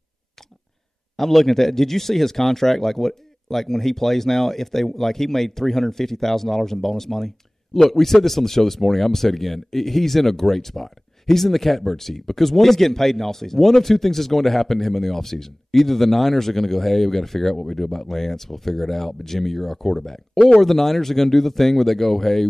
I'm looking at that. Did you see his contract? Like what? Like when he plays now, if they like he made three hundred fifty thousand dollars in bonus money. Look, we said this on the show this morning. I'm going to say it again. He's in a great spot. He's in the catbird seat because one He's of, getting paid in all season. one of two things is going to happen to him in the offseason. Either the Niners are going to go, hey, we've got to figure out what we do about Lance. We'll figure it out. But Jimmy, you're our quarterback. Or the Niners are going to do the thing where they go, hey,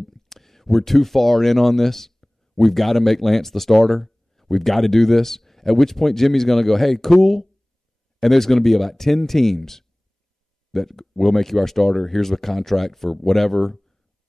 we're too far in on this. We've got to make Lance the starter. We've got to do this. At which point Jimmy's going to go, hey, cool. And there's going to be about 10 teams that will make you our starter. Here's a contract for whatever,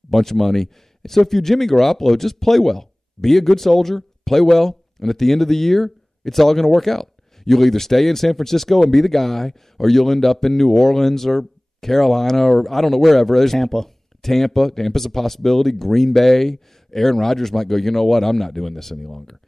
bunch of money. And so if you're Jimmy Garoppolo, just play well. Be a good soldier, play well, and at the end of the year, it's all going to work out. You'll either stay in San Francisco and be the guy, or you'll end up in New Orleans or Carolina or I don't know, wherever. There's Tampa. Tampa. Tampa's a possibility. Green Bay. Aaron Rodgers might go, you know what? I'm not doing this any longer.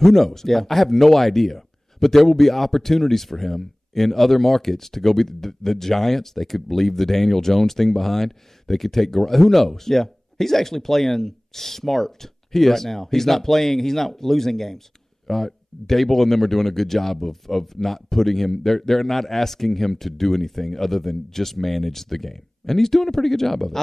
Who knows? Yeah. I have no idea. But there will be opportunities for him in other markets to go be the, the Giants. They could leave the Daniel Jones thing behind. They could take. Who knows? Yeah, he's actually playing smart. He is. right now. He's, He's not, not- playing. He's not losing games. uh, Daboll and them are doing a good job of of not putting him. They're they're not asking him to do anything other than just manage the game, and he's doing a pretty good job of it. I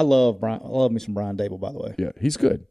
love Brian. I love me some Brian Daboll, by the way, yeah, he's good.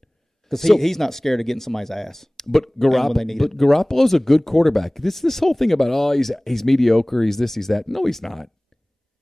Because So- he, he's not scared of getting somebody's ass. But when they Garoppolo, need but Garoppolo's a good quarterback. This this whole thing about oh he's he's mediocre, he's this, he's that. No, he's not.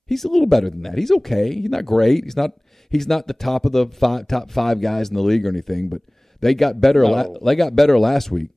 He's a little better than that. He's okay. He's not great. He's not he's not the top of the five top five guys in the league or anything. But they got better. La- they got better last week.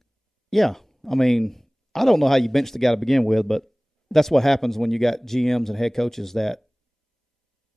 Yeah, I mean, I don't know how you bench the guy to begin with, but that's what happens when you got GMs and head coaches that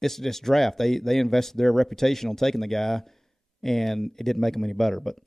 it's this draft. They they invested their reputation on taking the guy, and it didn't make them any better. But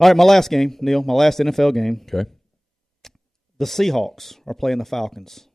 all right, my last game, Neal, my last NFL game. Okay. The Seahawks are playing the Falcons.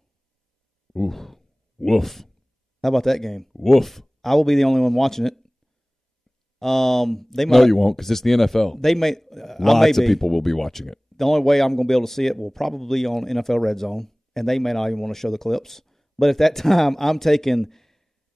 Ooh, woof, How about that game? woof. I will be the only one watching it. Um, they might. No, you won't because it's the NFL. They may. Uh, I may Lots of people will be watching it. The only way I'm going to be able to see it will probably be on NFL Red Zone, and they may not even want to show the clips. But at that time, I'm taking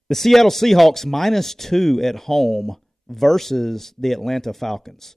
the Seattle Seahawks minus two at home versus the Atlanta Falcons.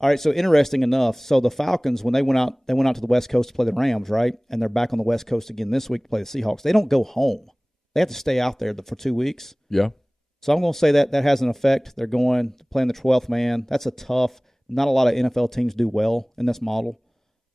All right, so interesting enough, so the Falcons when they went out, they went out to the West Coast to play the Rams, right? And they're back on the West Coast again this week to play the Seahawks. They don't go home; they have to stay out there for two weeks. Yeah. So I'm going to say that that has an effect. They're going to playing the 12th man. That's a tough. Not a lot of NFL teams do well in this model,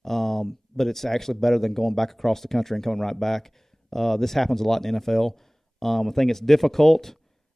um, but it's actually better than going back across the country and coming right back. Uh, this happens a lot in the NFL. Um, I think it's difficult.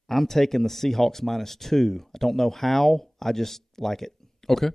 I'm taking the Seahawks minus two. I don't know how. I just like it. Okay.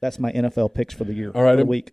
That's my NFL picks for the year. All right, for the I'm- week.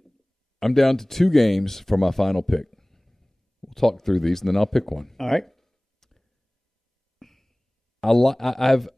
I'm down to two games for my final pick. We'll talk through these and then I'll pick one. All right. I li- I, I've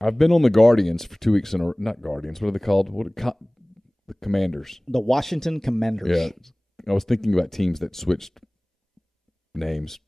I've been on the Guardians for two weeks in a not Guardians. What are they called? What are co- the Commanders? The Washington Commanders. Yeah, I was thinking about teams that switched names.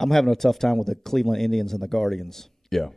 I'm having a tough time with the Cleveland Indians and the Guardians. Yeah.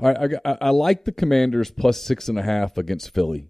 All right, I, I, I like the Commanders plus six and a half against Philly.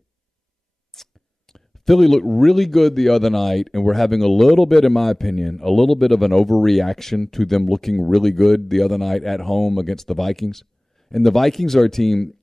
Philly looked really good the other night, and we're having a little bit, in my opinion, a little bit of an overreaction to them looking really good the other night at home against the Vikings. And the Vikings are a team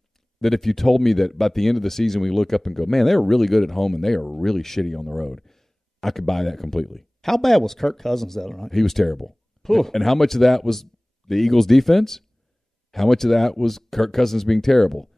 that if you told me that by the end of the season we look up and go, man, they are really good at home and they are really shitty on the road, I could buy that completely. How bad was Kirk Cousins the other night? He was terrible. And how much of that was the Eagles' defense? How much of that was Kirk Cousins being terrible?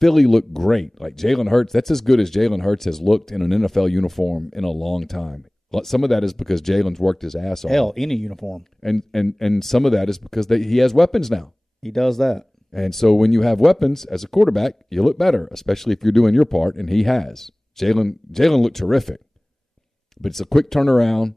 Philly looked great. Like Jalen Hurts, that's as good as Jalen Hurts has looked in an NFL uniform in a long time. Some of that is because Jalen's worked his ass off, Hell, any uniform. and and and some of that is because they, he has weapons now. He does that. And so when you have weapons as a quarterback, you look better, especially if you're doing your part, and he has. Jalen Jalen looked terrific, but it's a quick turnaround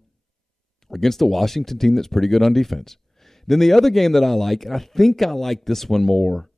against the Washington team that's pretty good on defense. Then the other game that I like, and I think I like this one more.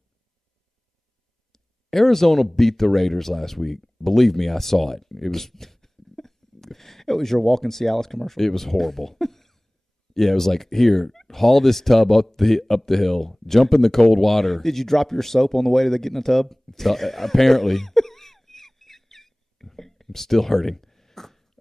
Arizona beat the Raiders last week. Believe me, I saw it. It was It was your walking Cialis commercial. it was horrible. yeah, it was like here, haul this tub up the up the hill, jump in the cold water. Did you drop your soap on the way to the get in the tub? So, uh, apparently, I'm still hurting.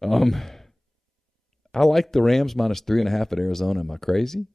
Um, I like the Rams minus three and a half at Arizona. Am I crazy?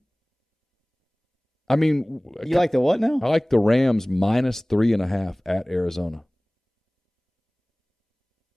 I mean, You like the what now? I like the Rams minus three and a half at Arizona.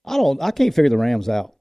I don't. I can't figure the Rams out.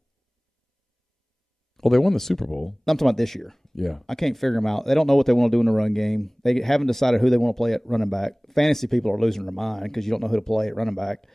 Well, they won the Super Bowl. I'm talking about this year. Yeah, I can't figure them out. They don't know what they want to do in the run game. They haven't decided who they want to play at running back. Fantasy people are losing their mind because you don't know who to play at running back.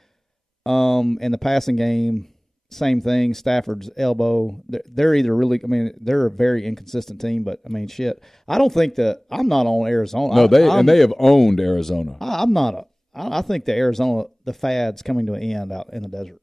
Um, and the passing game, same thing. Stafford's elbow. They're, they're either really. I mean, they're a very inconsistent team. But I mean, shit. I don't think that I'm not on Arizona. no, I- they I'm, and they have owned Arizona. I, I'm not a. I, I think the Arizona the fad's coming to an end out in the desert.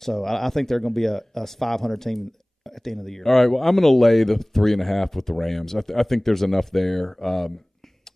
So I, I think they're going to be a, a 500 team at the end of the year. All right. Well, I'm going to lay the three and a half with the Rams. I, th- I think there's enough there. Um, I-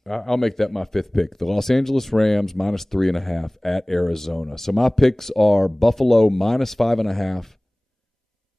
I'll make that my fifth pick. The Los Angeles Rams minus three and a half at Arizona. So my picks are Buffalo minus five and a half,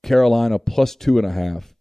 Carolina plus two and a half,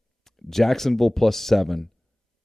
Jacksonville plus seven,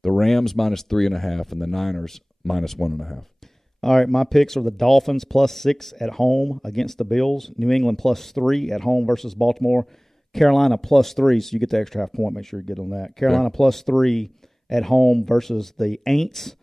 the Rams minus three and a half, and the Niners minus one and a half. All right, my picks are the Dolphins plus six at home against the Bills, New England plus three at home versus Baltimore, Carolina plus three, so you get the extra half point. Make sure you get on that. Carolina plus three at home versus the Aints,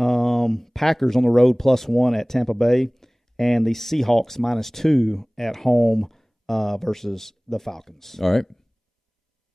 um, Packers on the road plus one at Tampa Bay, and the Seahawks minus two at home uh, versus the Falcons. All right.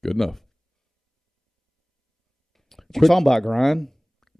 Good enough. What you talking about, Grind?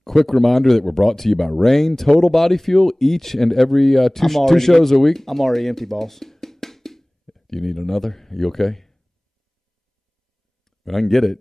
Quick reminder that we're brought to you by Rain Total Body Fuel each and every uh, two, two shows a week. I'm already empty, boss. Do you need another? Are you okay? I can get it.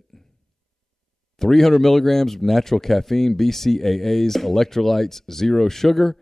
300 milligrams of natural caffeine, BCAAs, electrolytes, zero sugar.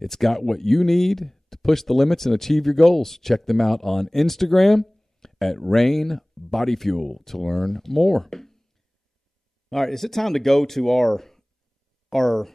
It's got what you need to push the limits and achieve your goals. Check them out on Instagram at Rain Body Fuel to learn more. All right, is it time to go to our our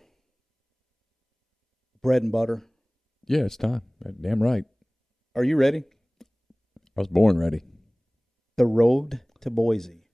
bread and butter? Yeah, it's time. Damn right. Are you ready? I was born ready. The road to Boise.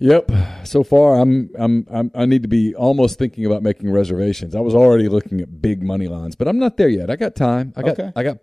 Yep. So far, I'm, I'm I'm I need to be almost thinking about making reservations. I was already looking at big money lines, but I'm not there yet. I got time. I got Okay. I got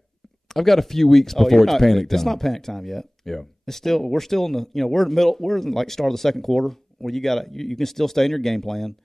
I've got a few weeks Oh, before it's not- panic time. It's not panic time yet. yeah. It's still we're still in the you know we're in the middle we're in like start of the second quarter where you got you, you can still stay in your game plan,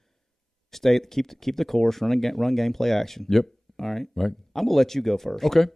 stay keep the, keep the course, run run game play action. Yep. All right, Right. I'm gonna let you go first. Okay.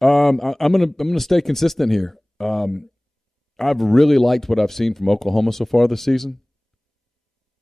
Um, I, I'm gonna I'm gonna stay consistent here. Um, I've really liked what I've seen from Oklahoma so far this season.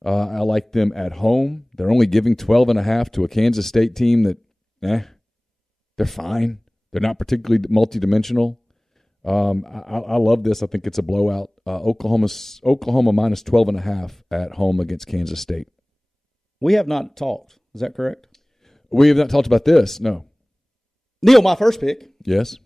Uh, I like them at home. They're only giving 12 and a half to a Kansas State team that, eh, they're fine. They're not particularly multidimensional. Um, I, I love this. I think it's a blowout. Uh, Oklahoma's Oklahoma minus 12 and a half at home against Kansas State. We have not talked. Is that correct? We have not talked about this. No. Neal, my first pick. Yes.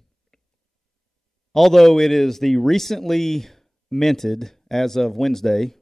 Although it is the recently minted, as of Wednesday,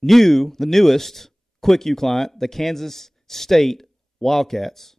new, the newest Quick U client, the Kansas State Wildcats,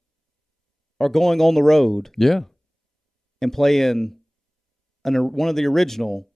are going on the road Yeah. and playing an, one of the original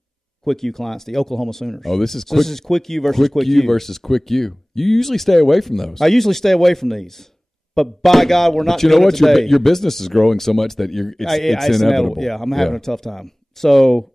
Quick U clients, the Oklahoma Sooners. Oh, this is so quick. this is Quick U versus quick, Quick, U versus quick U. You usually stay away from those. I usually stay away from these, but by God, we're not. but you know what? Your, your business is growing so much that you're it's, I- it's, I- inevitable. Yeah, I'm having a tough time. So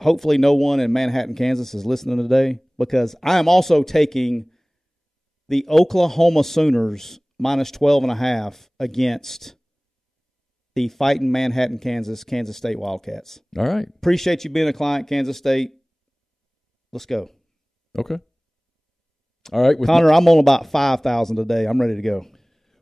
hopefully no one in Manhattan, Kansas is listening today because I am also taking the Oklahoma Sooners minus 12 and a half against the fighting Manhattan, Kansas, Kansas State Wildcats. All right. Appreciate you being a client, Kansas State. Let's go. Okay. All right. With Connor, I'm on about 5,000 today. I'm ready to go.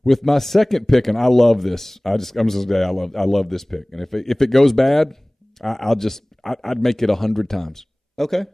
with my second pick, and I love this. I just I'm just say I love I love this pick, and if it, if it goes bad, I, I'll just I, I'd make it a hundred times. Okay.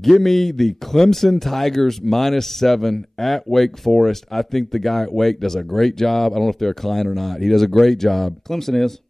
Give me the Clemson Tigers minus seven at Wake Forest. I think the guy at Wake does a great job. I don't know if they're a client or not. He does a great job, Clemson is.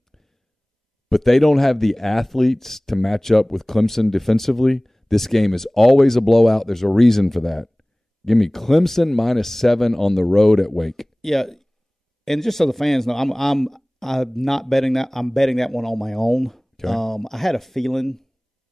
but they don't have the athletes to match up with Clemson defensively. This game is always a blowout. There's a reason for that. Give me Clemson minus seven on the road at Wake. Yeah, and just so the fans know, I'm I'm I'm not betting that. I'm betting that one on my own. Okay. Um, I had a feeling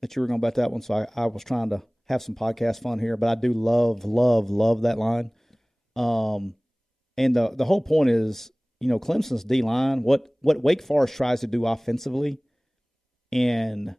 that you were going to bet that one, so I, I was trying to have some podcast fun here. But I do love, love, love that line. Um, and the the whole point is, you know, Clemson's D line. What what Wake Forest tries to do offensively, and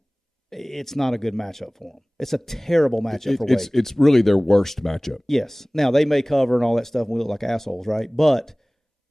it's not a good matchup for them. It's a terrible matchup It- for it's Wake. it's really their worst matchup. Yes. Now they may cover and all that stuff, and we look like assholes, right? But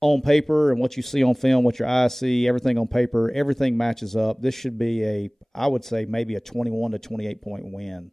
on paper and what you see on film, what your eyes see, everything on paper, everything matches up. This should be a, I would say, maybe a twenty-one to twenty-eight point win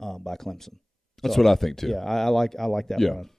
um, by Clemson. That's So, what I think too. Yeah, I, I like I like that Yeah. one.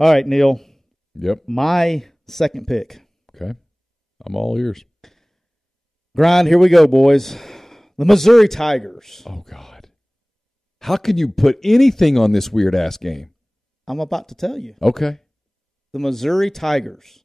All right, Neal. Yep. My second pick. Okay. I'm all ears. Grind. Here we go, boys. The Missouri Tigers. Oh God. How can you put anything on this weird ass game? I'm about to tell you. Okay. The Missouri Tigers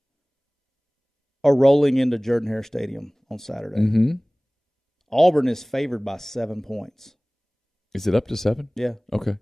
are rolling into Jordan Hare Stadium on Saturday. Mm-hmm. Auburn is favored by seven points. Is it up to seven? Yeah. Okay.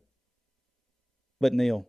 But Neal,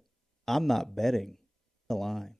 I'm not betting the line.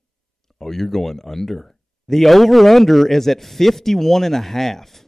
Oh, you're going under. The over under is at 51 and a half.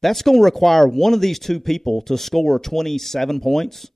That's going to require one of these two people to score 27 points.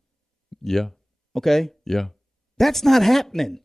Yeah. Okay? Yeah. That's not happening.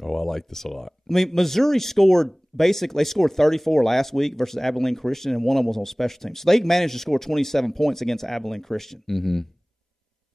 Oh, I like this a lot. I mean, Missouri scored basically, they scored 34 last week versus Abilene Christian, and one of them was on special teams. So they managed to score 27 points against Abilene Christian. Mm-hmm.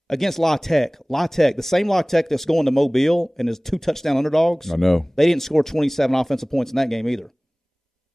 Against La Tech. La Tech, the same La Tech that's going to Mobile and is two touchdown underdogs. I know. They didn't score 27 offensive points in that game either.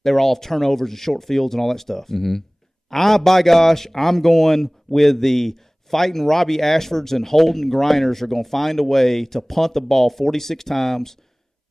They were all turnovers and short fields and all that stuff. Mm-hmm. I, by gosh, I'm going with the fighting Robby Ashfords and Holden Geriners are going to find a way to punt the ball 46 times.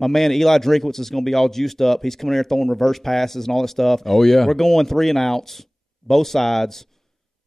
My man Eli Drinkwitz is going to be all juiced up. He's coming here throwing reverse passes and all that stuff. Oh yeah. We're going three and outs, both sides.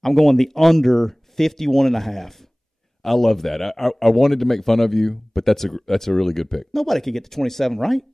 I'm going the under 51 and a half. I love that. I, I I wanted to make fun of you, but that's a that's a really good pick. Nobody could get to 27, right?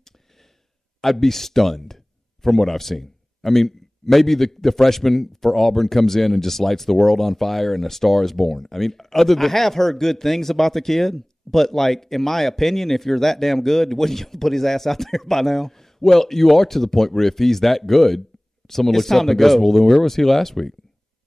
I'd be stunned from what I've seen. I mean, maybe the the freshman for Auburn comes in and just lights the world on fire and a star is born. I mean, other I have heard good things about the kid, but like in my opinion, if you're that damn good, wouldn't you put his ass out there by now? well, you are to the point where if he's that good, someone It's looks up time to and goes, go. "Well, then where was he last week?"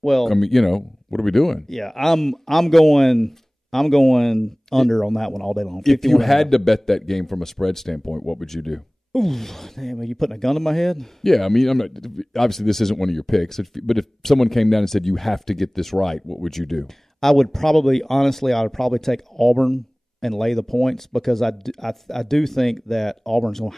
Well, I mean, you know, what are we doing? yeah, I'm I'm going I'm going under on that one all day long. If you 51 and a half. had to bet that game from a spread standpoint, what would you do? Ooh, damn, are you putting a gun to my head? Yeah, I mean, I'm not. Obviously, this isn't one of your picks. If, but if someone came down and said you have to get this right, what would you do? I would probably, honestly, I would probably take Auburn and lay the points because I do, I, I do think that Auburn's going to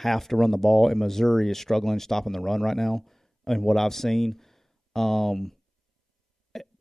have to run the ball, and Missouri is struggling stopping the run right now. and what I've seen. Um,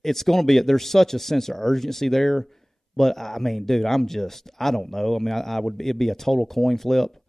it's going to be there's such a sense of urgency there, but I mean, dude, I'm just I don't know. I mean, I, I would it'd be a total coin flip.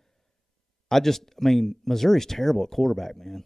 I just I mean, Missouri's terrible at quarterback, man.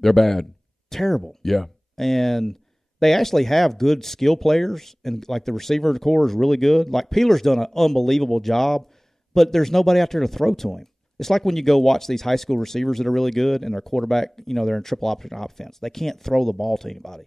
They're bad. Terrible, Yeah. and they actually have good skill players, and like the receiver core is really good. Like Peeler's done an unbelievable job, but there's nobody out there to throw to him. It's like when you go watch these high school receivers that are really good, and their quarterback, you know, they're in triple option offense. They can't throw the ball to anybody.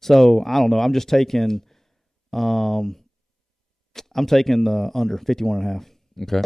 So I don't know. I'm just taking, um, I'm taking the under 51 and a half. Okay.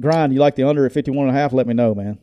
Grind, you like the under at 51 and a half? Let me know, man.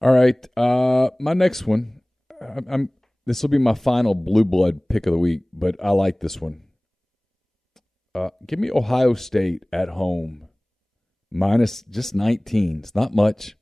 All right. Uh, my next one. I'm, I'm this will be my final blue blood pick of the week, but I like this one. Uh, give me Ohio State at home, minus just 19. It's not much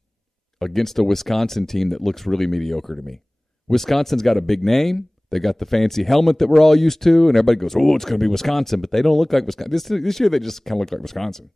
against a Wisconsin team that looks really mediocre to me. Wisconsin's got a big name. They got the fancy helmet that we're all used to, and everybody goes, "Oh, it's going to be Wisconsin," but they don't look like Wisconsin. This this year they just kind of look like Wisconsin.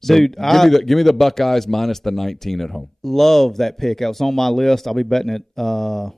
So Dude, give I- me the give me the Buckeyes minus the 19 at home. Love that pick. It was on my list. I'll be betting it. Uh,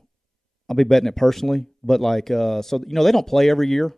I'll be betting it personally. But like, uh, so you know, they don't play every year.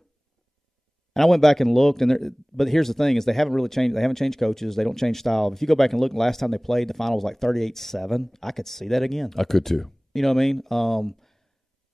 And I went back and looked, and they're- but here's the thing: is they haven't really changed. They haven't changed coaches. They don't change style. If you go back and look, last time they played, the final was like 38-7. I could see that again. I could too. You know what I mean? Um,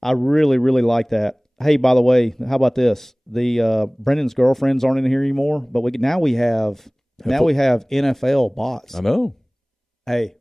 I really, really like that. Hey, by the way, how about this? The uh, Brendan's girlfriends aren't in here anymore, but we now we have now we have NFL bots. I know. Hey,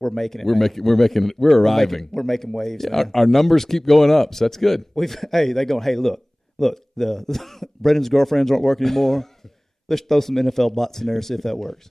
we're making it. We're making we're making we're We're arriving. making, we're making waves. Yeah, our, our numbers keep going up, so that's good. We've hey, they going. Hey, look, look. The Brendan's girlfriends aren't working anymore. Let's throw some NFL bots in there and see if that works.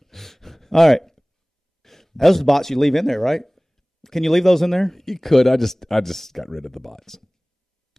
All right, those are the bots you leave in there, right? Can you leave those in there? You could. I just I just got rid of the bots.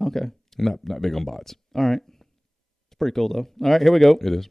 Okay. I'm not not big on bots. All right. It's pretty cool though. All right, here we go. It is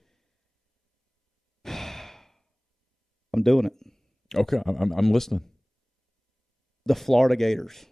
I'm doing it. Okay. I'm I'm, listening. The Florida Gators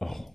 Oh,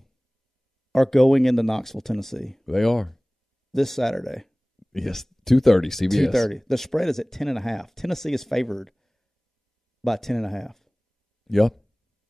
are going into Knoxville, Tennessee they are. this Saturday, Yes, two thirty. CBS. two thirty. The spread is at ten and a half. Tennessee is favored by ten and a half. Yep,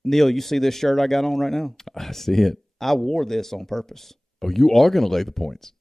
Neal, you see this shirt I got on right now? I see it. I wore this on purpose. Oh, you are going to lay the points.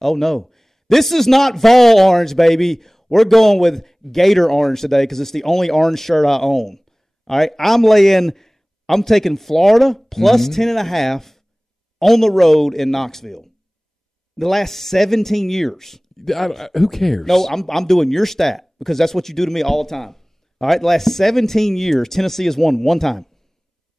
Oh no, this is not Vol orange, baby. We're going with Gator orange today because it's the only orange shirt I own. All right, I'm laying. I'm taking Florida plus 10 and a half on the road in Knoxville. The last 17 years. I- I- who cares? No, I'm I'm doing your stat because that's what you do to me all the time. All right, the last 17 years, Tennessee has won one time.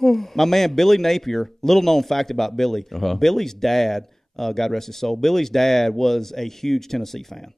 My man Billy Napier, little known fact about Billy. Uh-huh. Billy's dad, uh, God rest his soul, Billy's dad was a huge Tennessee fan.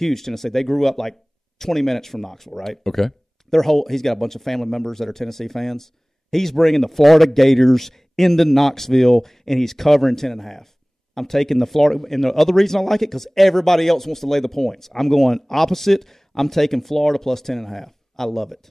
Huge Tennessee. They grew up like 20 minutes from Knoxville, right? Okay. Their whole he's got a bunch of family members that are Tennessee fans. He's bringing the Florida Gators into Knoxville and he's covering 10 and a half. I'm taking the Florida and the other reason I like it cuz everybody else wants to lay the points. I'm going opposite. I'm taking Florida plus 10 and a half. I love it.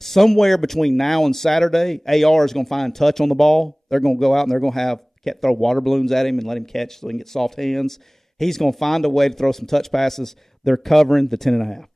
Somewhere between now and Saturday, AR is going to find touch on the ball. They're going to go out and they're going to have throw water balloons at him and let him catch so he can get soft hands. He's going to find a way to throw some touch passes. They're covering the 10 and a half.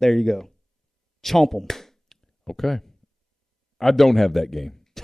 There you go. Chomp them. Okay. I don't have that game.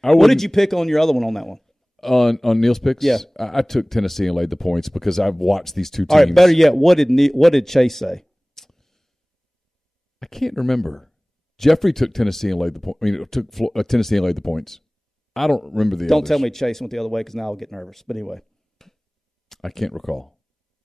What did you pick on your other one on that one? on on Neal's picks? Yeah. I, I took Tennessee and laid the points because I've watched these two teams. All right, better yet, what did Ne- what did Chase say? I can't remember. Jeffrey took Tennessee and laid the point. I mean, took Flo- uh, Tennessee and laid the points. I don't remember the. Don't others. tell me Chase went the other way because now I'll get nervous. But anyway, I can't recall.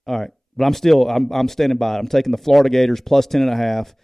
All right. But I'm still I'm I'm standing by it. I'm taking the Florida Gators plus ten and a half.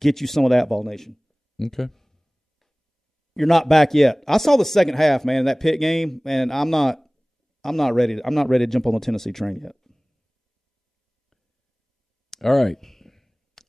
Get you some of that, Vol Nation. Okay. You're not back yet. I saw the second half, man, in that pit game, and I'm not I'm not ready. To, I'm not ready to jump on the Tennessee train yet. All right.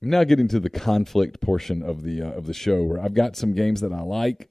I'm now getting to the conflict portion of the uh, of the show where I've got some games that I like.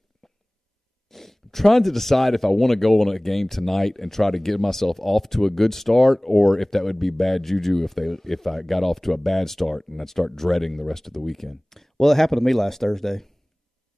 I'm trying to decide if I want to go on a game tonight and try to get myself off to a good start, or if that would be bad juju if they if I got off to a bad start and I'd start dreading the rest of the weekend. Well, it happened to me last Thursday.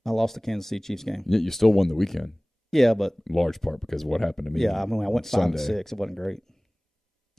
I lost the Kansas City Chiefs game. Yet you still won the weekend, Yeah, but large part because of what happened to me. yeah, I mean, I went five Sunday. and six. It wasn't great.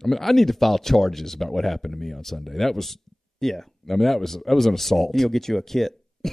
I mean, I need to file charges about what happened to me on Sunday. That was Yeah, I mean, that was that was an assault. and you'll get you a kit.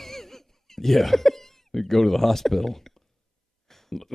Yeah, go to the hospital.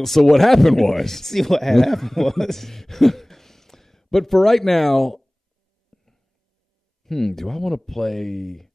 So what happened was, See what had happened was. but for right now, hmm, do I want to play?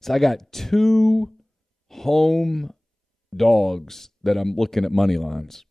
So I got two home dogs that I'm looking at money lines.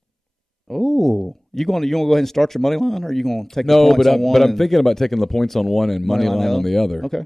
Oh, you going to you going to go ahead and start your money line, or are you going to take the No, points but on I'm but I'm thinking about taking the points on one and money, Money line line on the other. Okay,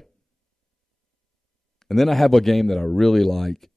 And then I have a game that I really like.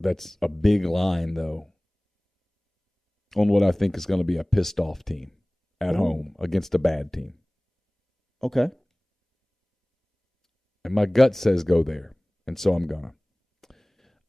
That's a big line though. On what I think is going to be a pissed off team at Ooh. home against a bad team. okay. And my gut says go there. And so I'm gonna.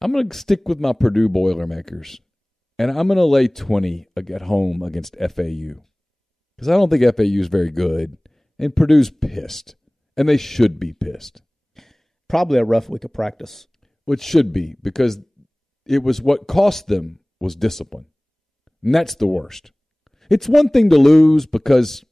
I'm gonna stick with my Purdue Boilermakers. And I'm gonna lay twenty at home against FAU. Because I don't think FAU is very good. And Purdue's pissed. And they should be pissed. Probably a rough week of practice. Which should be, because it was what cost them was discipline. And that's the worst. It's one thing to lose because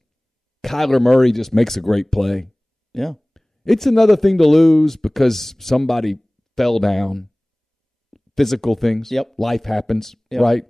Kyler Murray just makes a great play. Yeah, It's another thing to lose because somebody fell down. Physical things. Yep. Life happens, Yep. right?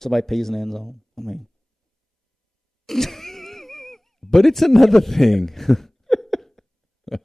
somebody pees in the end zone. I mean, But it's another thing.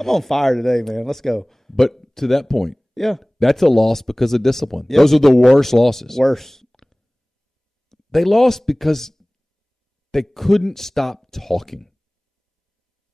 I'm on fire today, man. Let's go. but to that point, Yeah, that's a loss because of discipline. Yep. Those are the worst losses. worse. They lost because they couldn't stop talking.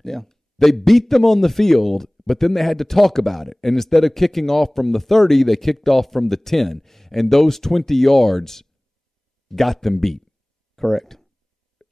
Yeah, They beat them on the field, but then they had to talk about it. And instead of kicking off from the 30, they kicked off from the 10. And those 20 yards got them beat. correct.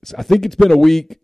So I think it's been a week.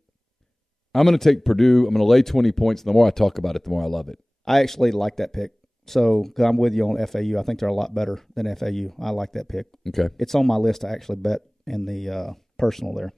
I'm going to take Purdue. I'm going to lay 20 points. And the more I talk about it, the more I love it. I actually like that pick. So 'cause I'm with you on FAU. I think they're a lot better than FAU. I like that pick. Okay. It's on my list to actually bet in the uh, personal there.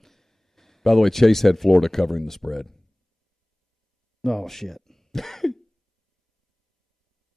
By the way, Chase had Florida covering the spread. Oh shit. he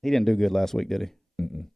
didn't do good last week, did he? Mm-mm.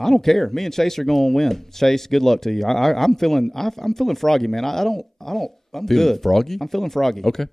I don't care. Me and Chase are going to win. Chase, good luck to you. I, I'm feeling. I, I'm feeling froggy, man. I, I don't. I don't. I'm Feeling good. froggy? I'm feeling froggy. Okay.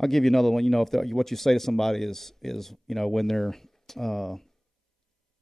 I'll give you another one. You know, if the, what you say to somebody is is you know when they're uh,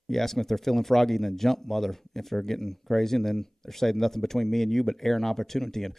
you ask them if they're feeling froggy, and then jump mother if they're getting crazy, and then they're saying nothing between me and you but air and opportunity, and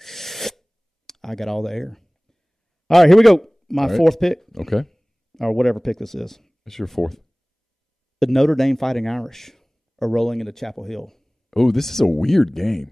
I got all the air. All right, here we go. My right. fourth pick, Okay. or whatever pick this is. It's your fourth. The Notre Dame Fighting Irish are rolling into Chapel Hill. Oh, this is a weird game.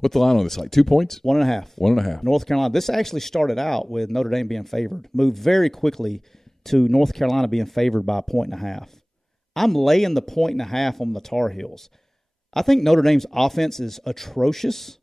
What's the line on this? Like two points? One and a half. One and a half. North Carolina. This actually started out with Notre Dame being favored, moved very quickly to North Carolina being favored by a point and a half. I'm laying the point and a half on the Tar Heels. I think Notre Dame's offense is atrocious.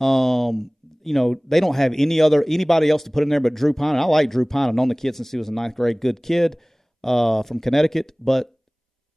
Um, you know, they don't have any other anybody else to put in there but Drew Pyne. I like Drew Pyne. I've known the kid since he was in ninth grade. Good kid, uh, from Connecticut. But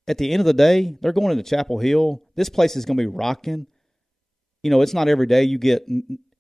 at the end of the day, they're going into Chapel Hill. This place is going to be rocking. You know, it's not every day you get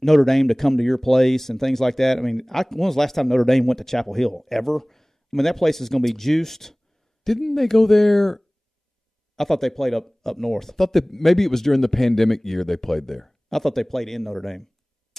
Notre Dame to come to your place and things like that. I mean, I, when was the last time Notre Dame went to Chapel Hill? Ever? I mean, that place is going to be juiced. Didn't they go there? I thought they played up up north. I thought that maybe it was during the pandemic year they played there. I thought they played in Notre Dame.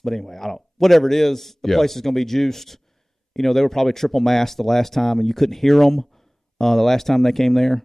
But anyway, I don't. Whatever it is, the Yeah. place is going to be juiced. You know, they were probably triple masked the last time, and you couldn't hear them uh, the last time they came there.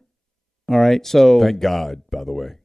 All right, so Thank God, by the way.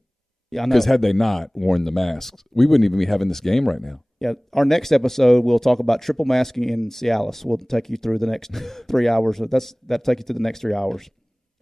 yeah, Because had they not worn the masks, we wouldn't even be having this game right now. Yeah, our next episode we'll talk about triple masking in Cialis. We'll take you through the next three hours. That's that take you through the next three hours.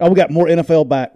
Oh, we got more NFL back.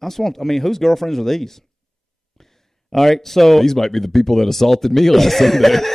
I just want. I mean, whose girlfriends are these? All right, so These might be the people that assaulted me last Sunday.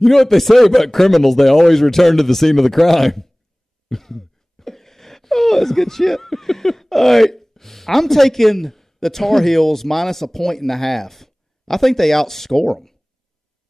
you know what they say about criminals? They always return to the scene of the crime. oh, that's good shit. All right, I'm taking the Tar Heels minus a point and a half. I think they outscore them.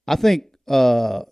I think. Uh,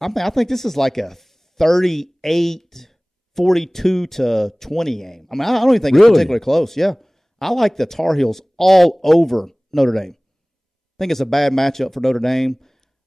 I think I think this is like a 38 42 to 20 game. I mean, I don't even think Really? it's particularly close. Yeah. I like the Tar Heels all over Notre Dame. I think it's a bad matchup for Notre Dame.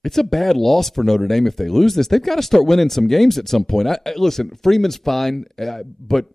It's a bad loss for Notre Dame if they lose this. They've got to start winning some games at some point. I, I, listen, Freeman's fine, uh, but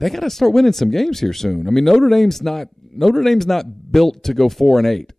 they got to start winning some games here soon. I mean, Notre Dame's not Notre Dame's not built to go four and eight.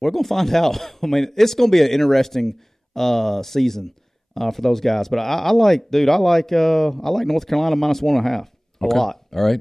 We're gonna find out. I mean, it's gonna be an interesting uh, season uh, for those guys. But I, I like, dude, I like, uh, I like North Carolina minus one and a half a Okay. lot. All right.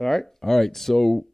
All right, All right. So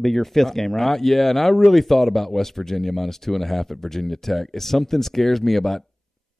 be your fifth game, right? I, yeah, and I really thought about West Virginia minus two and a half at Virginia Tech. If something scares me about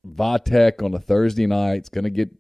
Vatech on a Thursday night, it's going to get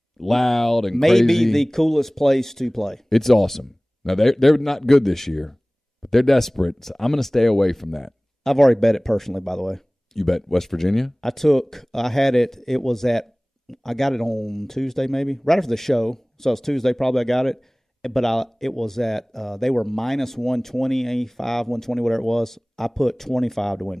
loud and Maybe crazy. the coolest place to play. It's awesome. Now they're they're not good this year, but they're desperate. So I'm going to stay away from that. I've already bet it personally, by the way. You bet West Virginia. I took, I had it, it was at, I got it on Tuesday maybe, right after the show. So it's Tuesday, probably I got it. But I, it was at, uh, they were minus 120, 85, 120, whatever it was. I put 25 to win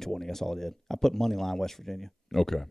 20. That's all I did. I put money line West Virginia. Okay.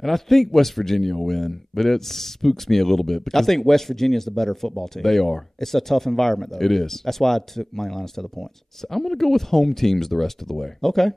And I think West Virginia will win, but it spooks me a little bit Because I think West Virginia is the better football team. they are. it's a tough environment, though. It is. That's why I took my line to the points. So I'm going to go with home teams the rest of the way. Okay.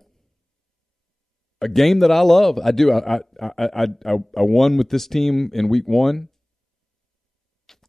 a game that I love. I do. I I I I, I won with this team in week one,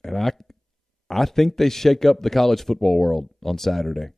and I I think they shake up the college football world on Saturday.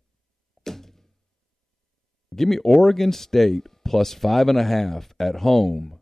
Give me Oregon State plus five and a half at home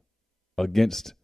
against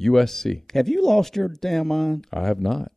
USC. Have you lost your damn mind? I have not.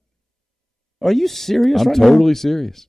Are you serious I'm right totally serious.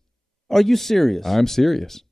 Are you serious? I'm serious.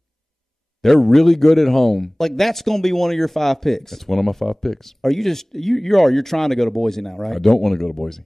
They're really good at home. like that's going to be one of your five picks. That's one of my five picks. Are you just you you are you're trying to go to Boise now, right? I don't want to go to Boise.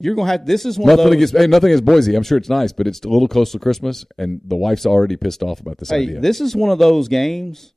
You're gonna have this is one Nothing of those. against hey, nothing against Boise. I'm sure it's nice, but it's a little close to Christmas, and the wife's already pissed off about this hey, idea. this is one of those games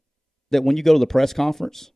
that when you go to the press conference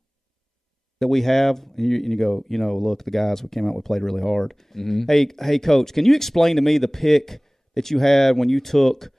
that we have, and you, and you go, you know, look, the guys we came out, we played really hard. Mhm. Hey, hey, coach, can you explain to me the pick that you had when you took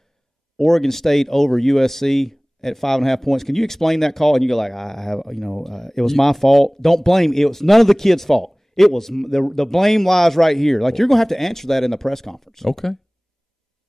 Oregon State over USC at five and a half points? Can you explain that call? And you go like, I have, you know, uh, it was my fault. Don't blame. It was none of the kids' fault. It was the the blame lies right here. Like you're gonna have to answer that in the press conference. Okay.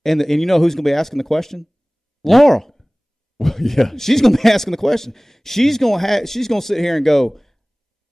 And and you know who's gonna be asking the question? Laura. Well, yeah. She's gonna be asking the question. She's gonna have. She's gonna sit here and go,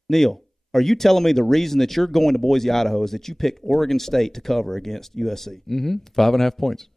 Neal, are you telling me the reason that you're going to Boise, Idaho, is that you picked Oregon State to cover against USC? Mm-hmm. Five and a half points.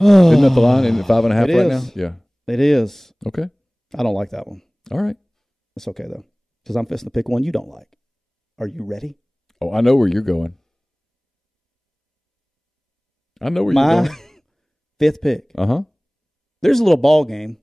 Isn't that the line? Isn't it five and a half right is. now? Yeah. It is. Okay. I don't like that one. All right. It's okay though, because I'm fixing to pick one you don't like. Are you ready? Oh, I know where you're going. I know where you're going. fifth pick. Uh huh. There's a little ball game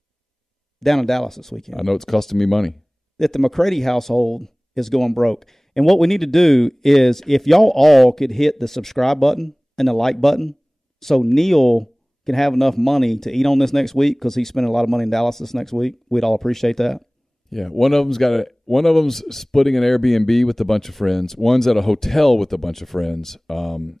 down in Dallas this weekend. I know it's costing me money. That the McCready household is going broke. And what we need to do is if y'all all could hit the subscribe button and the like button so Neal can have enough money to eat on this next week because he's spending a lot of money in Dallas this next week. We'd all appreciate that. Yeah, one of them's got a one of them's splitting an Airbnb with a bunch of friends. One's at a hotel with a bunch of friends. Um,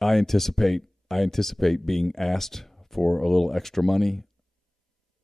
I anticipate I anticipate being asked for a little extra money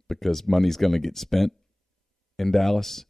because money's going to get spent in Dallas.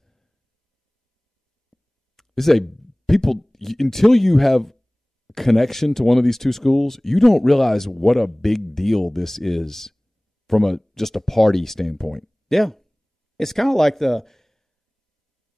This is a people until you have connection to one of these two schools, you don't realize what a big deal this is from a just a party standpoint. Yeah. It's kind of like the,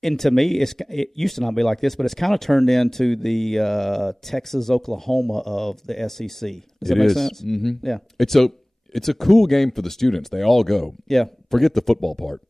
and to me, it's it used to not be like this, but it's kind of turned into the uh, Texas Oklahoma of the SEC. Does that It make is. sense? Mm-hmm. Yeah. It's a it's a cool game for the students. They all go. Yeah. Forget the football part.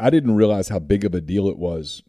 I didn't realize how big of a deal it was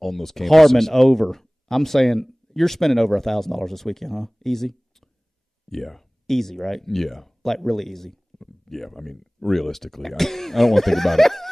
on those campuses. Hardman over. I'm saying you're spending over a thousand dollars this weekend, huh? Easy, Yeah, easy, right? yeah, Like really easy. yeah. I mean, realistically, I, I don't want to think about it.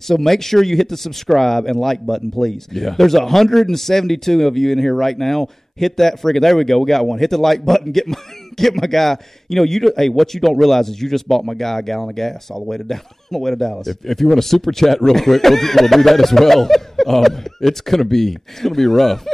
So make sure you hit the subscribe and like button, please. Yeah. There's 172 of you in here right now. Hit that friggin' there we go. We got one. Hit the like button. Get my get my guy. You know you. do- Hey, what you don't realize is you just bought my guy a gallon of gas all the way to down, all the way to Dallas. If, if you want to super chat real quick, we'll, do- we'll do that as well. Um, it's gonna be it's gonna be rough.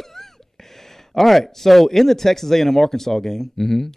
all right. So in the Texas A&M Arkansas game, hmm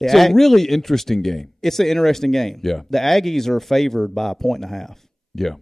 the It's a really interesting game. it's an interesting game. Yeah. The Aggies are favored by a point and a half. Yeah,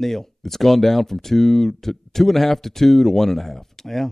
Neal. it's gone down from two to two and a half to two to one and a half. Yeah.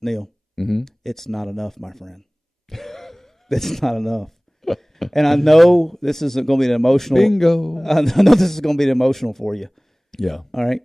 Neal. Mm-hmm. it's not enough, my friend. it's not enough. And I know this isn't going to be an emotional. Bingo. I know this is going to be emotional for you. Yeah. All right,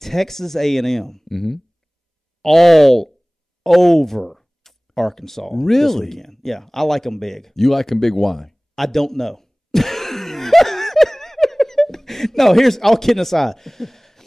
Texas A and M Mm-hmm. all over Arkansas. Really? Yeah, I like them big. You like them big? Why? I don't know. no, here's all kidding aside.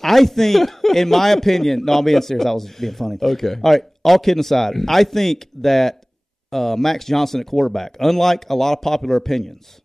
I think, in my opinion, no, I'm being serious. I was being funny. Okay. All right. All kidding aside, I think that uh, Max Johnson at quarterback, unlike a lot of popular opinions,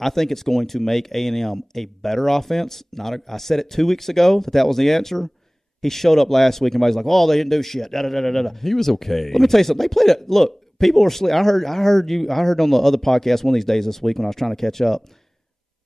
I think it's going to make A and M a better offense. Not, a, I said it two weeks ago that that was the answer. He showed up last week, and everybody's like, "Oh, they didn't do shit." Da, da, da. He was okay. Let me tell you something. They played it. Look, people were sleep. I heard. I heard you. I heard on the other podcast one of these days this week when I was trying to catch up.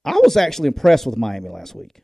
I was actually impressed with Miami last week,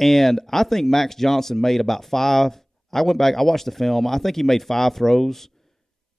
and I think Max Johnson made about five. I went back. I watched the film. I think he made five throws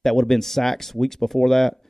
that would have been sacks weeks before that.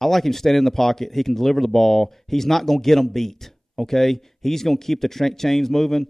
I like him standing in the pocket. He can deliver the ball. He's not going to get them beat. Okay, he's going to keep the tra- chains moving,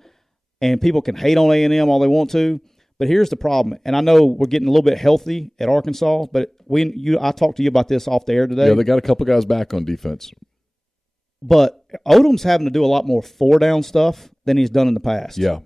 and people can hate on A and M all they want to. But here's the problem, and I know we're getting a little bit healthy at Arkansas, but we you I talked to you about this off the air today. yeah, they got a couple guys back on defense. But Odom's having to do a lot more four down stuff than he's done in the past. Yeah.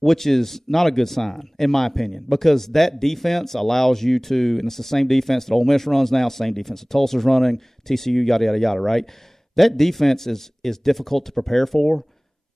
which is not a good sign, in my opinion, because that defense allows you to, and it's the same defense that Ole Miss runs now, same defense that Tulsa's running, TCU, yada yada yada, right? That defense is is difficult to prepare for,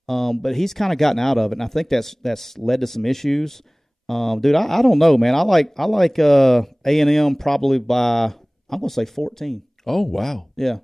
um, but he's kind of gotten out of it, and I think that's that's led to some issues. Um, dude, I, I don't know, man. I like I like uh, A and M probably by I'm gonna say 14. Oh wow. Yeah,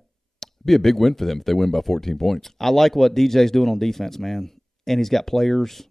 Be a big win for them if they win by 14 points. I like what DJ's doing on defense, man, and he's got players.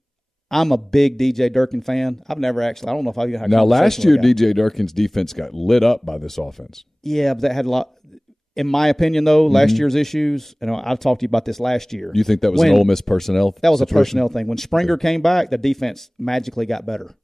I'm a big DJ Durkin fan. I've never actually. I don't know if I've even had Now, last year, with the guy. DJ Durkin's defense got lit up by this offense. Yeah, but that had a lot. In my opinion, though, last year's issues, and I've talked to you about this last year. Mm-hmm. You think that was When- an Ole Miss personnel? that was a personnel thing. When Springer came back, the defense magically got better.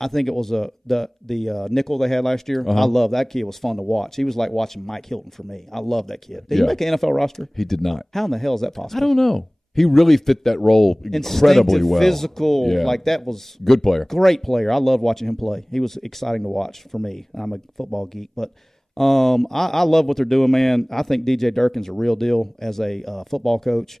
I think it was a the the uh, nickel they had last year. Uh-huh. I love that kid. Was fun to watch. He was like watching Mike Hilton for me. I love that kid. Did he make an NFL roster? He did not. How in the hell is that possible? I don't know. He really fit that role incredibly well. physical, Yeah. like that was Good player. great player. I love watching him play. He was exciting to watch for me. I'm a football geek, but um, I, I love what they're doing, man. I think DJ Durkin's a real deal as a uh, football coach.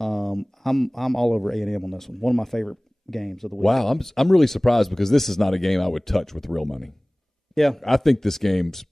Um, I'm I'm all over A and M on this one. One of my favorite games of the week. Wow, I'm I'm really surprised because this is not a game I would touch with real money. Yeah, I think this game's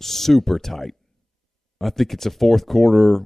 super tight. I think it's a fourth quarter.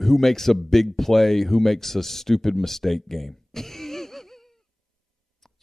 Who makes a big play? Who makes a stupid mistake game?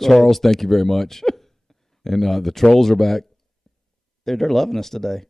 Charles, thank you very much. and uh, the trolls are back. they're they're loving us today.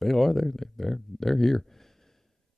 They are. They're they're they're here.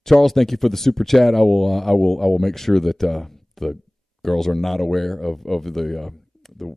Charles, thank you for the super chat. I will uh, I will I will make sure that uh, the girls are not aware of of the uh, the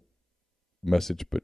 message, but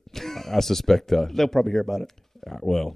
I suspect uh, They'll probably hear about it. uh, well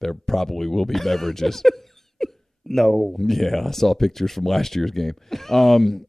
there probably will be beverages. No, yeah, I saw pictures from last year's game. Um,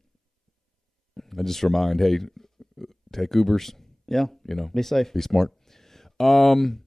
I just remind, hey, take Ubers. yeah, You know, be safe. be smart. Um,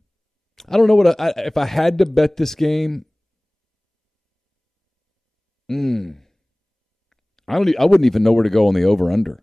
I don't know what I, I, if I had to bet this game. Mm, I don't. I wouldn't even know where to go on the over under.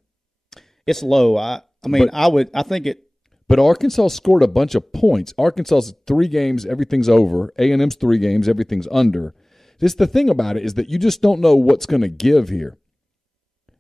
It's low. I I mean, But- I would. I think it. But Arkansas scored a bunch of points. Arkansas's three games, everything's over. A and M's three games, everything's under. This the thing about it is that you just don't know what's going to give here.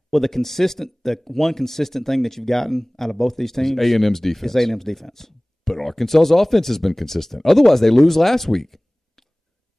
Well, the consistent, the one consistent thing that you've gotten out of both these teams A and M's defense, is A and M's defense. but Arkansas's offense has been consistent. Otherwise, they lose last week.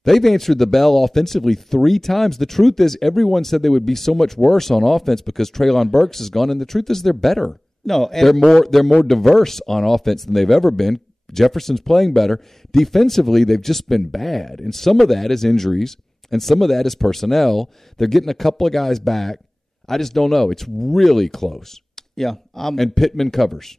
They've answered the bell offensively three times. The truth is, everyone said they would be so much worse on offense because Treylon Burks is gone, and the truth is, they're better. No, and they're more they're more diverse on offense than they've ever been. Jefferson's playing better. Defensively, they've just been bad. And some of that is injuries and some of that is personnel. They're getting a couple of guys back. I just don't know. It's really close. yeah, I'm And Pittman covers.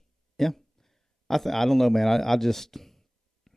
yeah. I th- I don't know, man. I, I just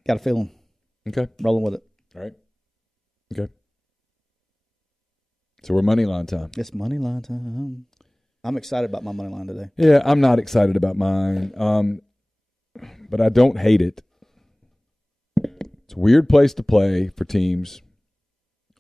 got a feeling Okay. rolling with it. All right. Okay. So we're money line time. It's money line time. I'm excited about my money line today. Yeah, I'm not excited about mine. Um, but I don't hate it. It's a weird place to play for teams.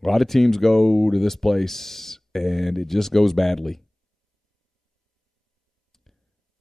A lot of teams go to this place and it just goes badly.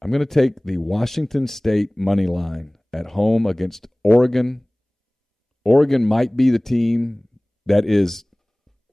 I'm going to take the Washington State money line at home against Oregon. Oregon might be the team that is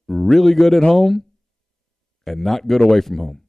really good at home and not good away from home.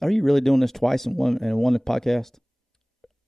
Are you really doing this twice in one in one podcast?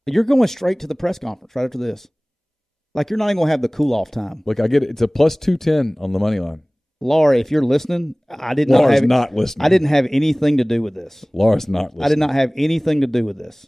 You're going straight to the press conference right after this. Like you're not even gonna have the cool off time. Look, I get it. It's a plus two ten on the money line. Laura, if you're listening, I did not have not listening. I didn't have anything to do with this. Laura's not listening. I did not have anything to do with this.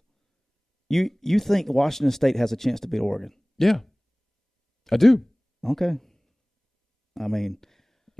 You you think Washington State has a chance to beat Oregon? Yeah, I do. Okay. I mean,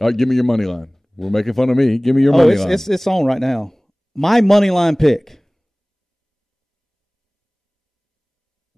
All right, give me your money line. We're making fun of me. Give me your oh, money it's, line. it's it's on right now. My money line pick: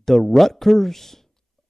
the Rutgers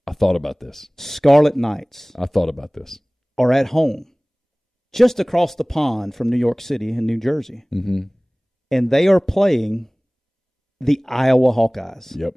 I thought about this. Scarlet Knights I thought about this. are at home, just across the pond from New York City and New Jersey, Mm-hmm. and they are playing the Iowa Hawkeyes. Yep.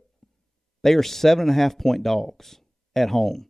They are seven and a half point dogs at home.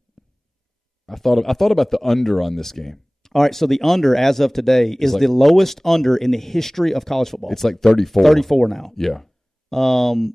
I thought. I thought about the under on this game. All right, so the under as of today is like- the lowest under in the history of college football. It's like thirty four. 34 now. Yeah. Um,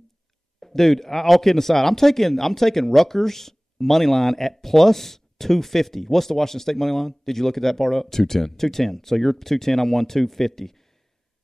dude, all kidding aside, I'm taking I'm taking Rutgers money line at plus 250. What's the Washington State money line? Did you look at that part up? Two ten. 210. So you're 210. I'm one 250.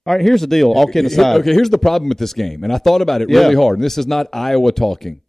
All right, here's the deal. All kidding aside, Okay, here's the problem with this game, and I thought about it Yeah. really hard. And this is not Iowa talking.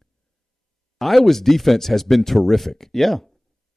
Iowa's defense has been terrific. yeah,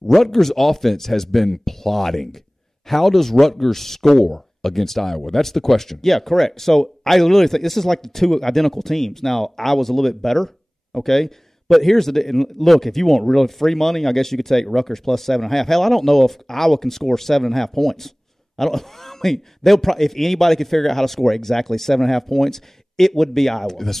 Rutgers' offense has been plotting. How does Rutgers score against Iowa? That's the question. yeah, correct. So I really think this is like the two identical teams. Now I was a little bit better, okay. But here's the look. If you want really free money, I guess you could take Rutgers plus seven and a half. Hell, I don't know if Iowa can score seven and a half points. I don't. I mean, they'll probably if anybody could figure out how to score exactly seven and a half points, it would be Iowa. That's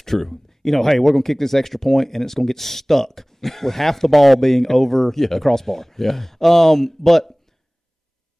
true. You know, hey, we're going to kick this extra point, and it's going to get stuck with half the ball being over Yeah. the crossbar. Yeah. Um, but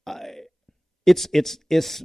I, it's it's it's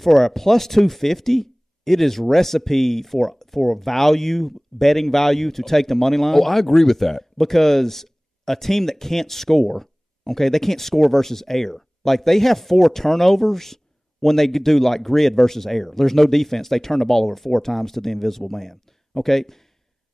for a plus two fifty. It is recipe for for value betting value to take the money line Oh, I agree with that. because a team that can't score, okay, they can't score versus air. Like they have four turnovers when they do like grid versus air. There's no defense. They turn the ball over four times to the invisible man. Okay.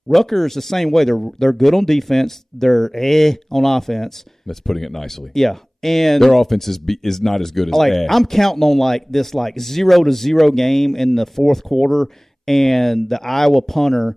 Rutgers the same way. They're they're good on defense. They're eh on offense. That's putting it nicely. Yeah. And Their offense is be, is not as good as like eh. I'm counting on like this like zero to zero game in the fourth quarter, and the Iowa punter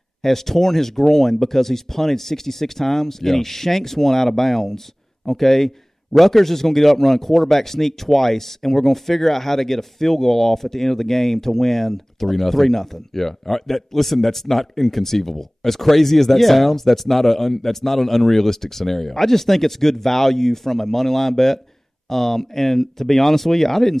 has torn his groin because he's punted 66 times Yeah. and he shanks one out of bounds. Okay, Rutgers is going to get up and run quarterback sneak twice, and we're going to figure out how to get a field goal off at the end of the game to win Three nothing. Three nothing. Yeah. Right. That listen, that's not inconceivable. As crazy as that Yeah. sounds, that's not a un, that's not an unrealistic scenario. I just think it's good value from a money line bet. Um, and to be honest with you, I didn't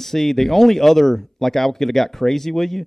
see the only other like I could have got crazy with you,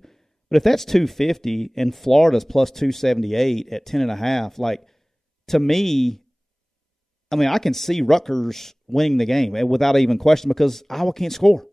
but if that's two fifty and Florida's plus two seventy eight at ten and a half, like to me, I mean I can see Rutgers winning the game eh, without even question because Iowa can't score.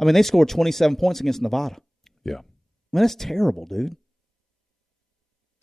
I mean they scored twenty seven points against Nevada. yeah. I mean that's terrible, dude.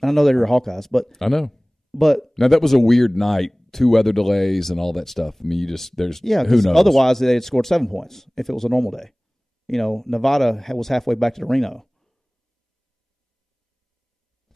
I know they're your Hawkeyes, but I know. but Now that was a weird night, two weather delays and all that stuff. I mean, you just there's Yeah, who knows. Otherwise, they had scored seven points if it was a normal day. You know, Nevada was halfway back to the Reno.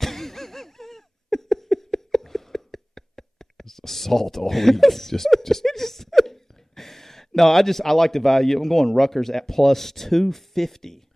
assault all week. just just No, I just I like the value. I'm going Rutgers at plus two fifty.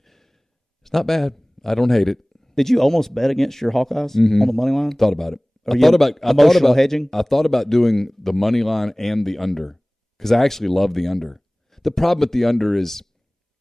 it's not bad. I don't hate it. Did you almost bet against your Hawkeyes Mhm. on the money line? Thought about it. Are I thought about I thought about hedging? I thought about doing the money line and the under because I actually love the under. The problem with the under is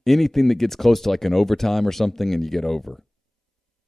anything that gets close to like an overtime or something, and you get over.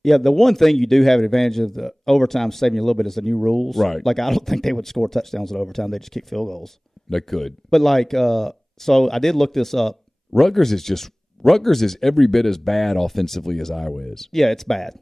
Yeah, the one thing you do have an advantage of the overtime saving you a little bit is the new rules. Right. Like I don't think they would score touchdowns in overtime. They just kick field goals. They could. But like, uh, so I did look this up. Rutgers is just Rutgers is every bit as bad offensively as Iowa is. Yeah, it's bad.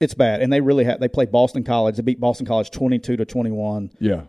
It's bad, and they really have. They play Boston College. They beat Boston College twenty-two to twenty-one. Yeah.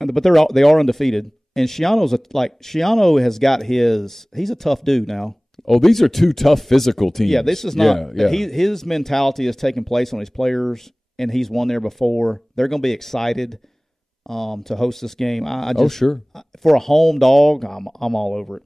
And- but they're all, they are undefeated. And Schiano's a, like Schiano has got his. He's a tough dude now. Oh, these are two tough physical teams. Yeah, this is not. Yeah, yeah. He, his mentality is taking place on his players, and he's won there before. They're going to be excited um, to host this game. I, I just, oh, sure. for a home dog, I'm I'm all over it.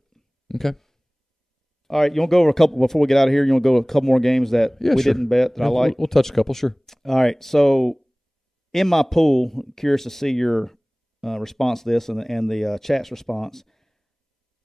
Okay. All right, you want to go over a couple before we get out of here? You want to go a couple more games that Yeah, we sure. didn't bet that I like? We'll, we'll touch a couple. Sure. All right. So in my pool, curious to see your uh, response to this and the, and the uh, chat's response.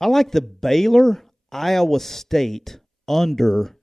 I like the Baylor Iowa State under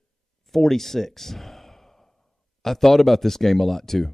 46. I thought about this game a lot too,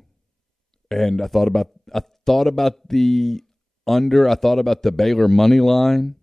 and I thought about I thought about the under. I thought about the Baylor money line.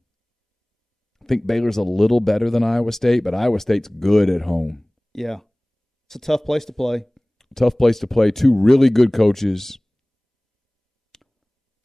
I think Baylor's a little better than Iowa State, but Iowa State's good at home. Yeah, it's a tough place to play. Tough place to play. Two really good coaches.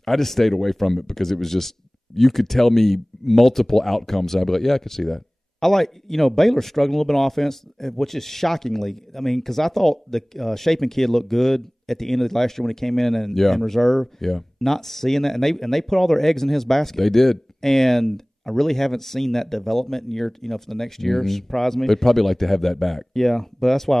I just stayed away from it because it was just you could tell me multiple outcomes. I'd be like, yeah, I could see that. I like, you know, Baylor struggling a little bit on offense, eh, which is shockingly. I mean, because I thought the uh, Shapen kid looked good at the end of last year when he came in and, Yeah. and reserve. Yeah, Not seeing that, and they and they put all their eggs in his basket. they did. and I really haven't seen that development in year, you know, for the next year. Mhm. Surprised me. They'd probably like to have that back. yeah, but that's why I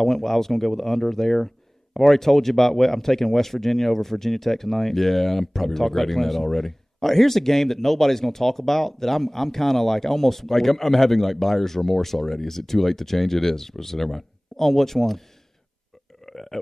went. I was going to go with the under there. I've already told you about. what I'm taking West Virginia over Virginia Tech tonight. Yeah, I'm probably regretting that already. All right, here's a game that nobody's going to talk about. That I'm I'm kind of like almost Like I'm, I'm having like buyer's remorse already. Is it too late to change? It is. So never mind. on which one.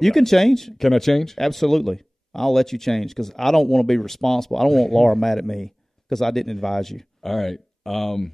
You can change. Can I change? Absolutely. I'll let you change because I don't want to be responsible. I don't want Laura mad at me because I didn't advise you. All right. Um,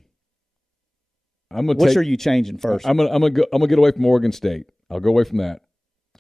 I'm gonna Which take. are you changing first? I'm gonna I'm gonna go, I'm gonna get away from Oregon State. I'll go away from that.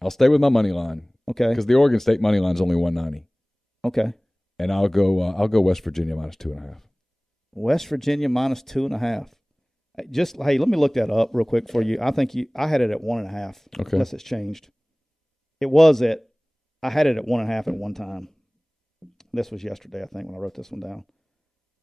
I'll stay with my money line okay. because the Oregon State money line is only 190, Okay. And I'll go uh, I'll go West Virginia minus two and a half. West Virginia minus two and a half. Just hey, let me look that up real quick for you. I think you. I had it at one and a half. Okay. Unless it's changed. It was at. I had it at one and a half at one time. This was yesterday, I think, when I wrote this one down.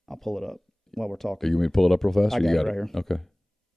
I'll pull it up while we're talking. you mean pull it up real fast? I or you got it got right here. Okay.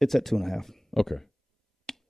It's at two and a half. Okay.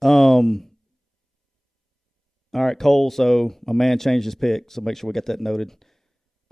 Um. All right, Cole. So my man changed his pick, so make sure we get that noted.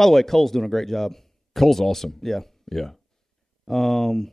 By the way, Cole's doing a great job. Cole's awesome. Yeah. Yeah. Um,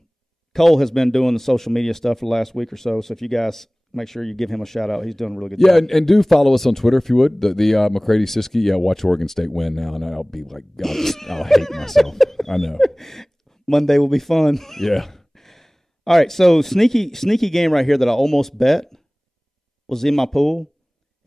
Cole has been doing the social media stuff for the last week or so. So if you guys make sure you give him a shout out, he's doing a really good Yeah, job. and, and do follow us on Twitter if you would. The, the uh, McCready Siskey. Yeah, watch Oregon State win now, and I'll be like, God, I'll hate myself. I know. Monday will be fun. Yeah. All right, so sneaky sneaky game right here that I almost bet was in my pool.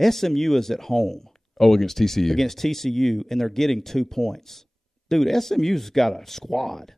SMU is at home Oh, against TCU. against TCU, and they're getting two points. Dude, SMU's got a squad.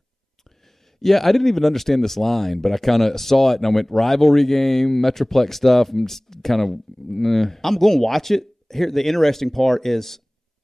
Yeah, I didn't even understand this line, but I kind of saw it and I went rivalry game, Metroplex stuff. I'm just kind of. eh. I'm going to watch it. Here, the interesting part is,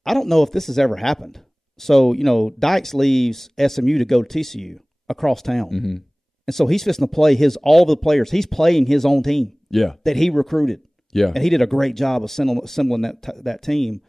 I don't know if this has ever happened. So you know, Dykes leaves SMU to go to TCU across town, Mhm. and so he's fixing to play his all the players. He's playing his own team Yeah, that he recruited, yeah, and he did a great job of assembling, that t- that team.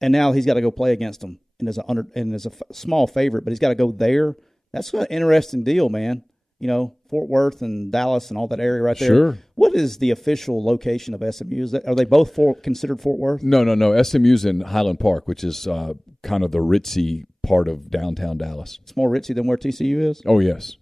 And now he's got to go play against them, and as a under and as a f- small favorite, but he's got to go there. That's an interesting deal, man. You know, Fort Worth and Dallas and all that area right there. Sure. What is the official location of SMU? Is that, are they both for, considered Fort Worth? No, no, no. SMU's in Highland Park, which is uh, kind of the ritzy part of downtown Dallas. It's more ritzy than where TCU is. Oh yes,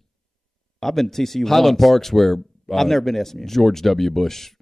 I've been to TCU. Highland once. Park's where uh, I've never been to SMU. George W. Bush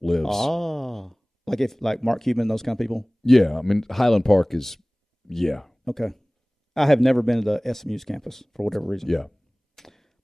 lives. Ah, like if like Mark Cuban, those kind of people. Yeah, I mean Highland Park is. Yeah, Okay, I have never been to the SMU's campus for whatever reason. yeah.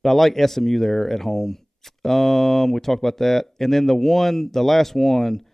but I like SMU there at home. Um, we talked about that, and then the one, the last one,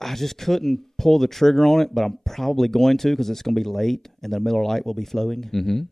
I just couldn't pull the trigger on it, but I'm probably going to because it's going to be late, and the Miller Lite will be flowing. hmm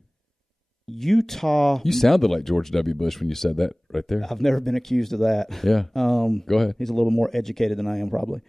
Utah. You sounded like George W. Bush when you said that right there. I've never been accused of that. Yeah, Um, go ahead. He's a little more educated than I am, probably.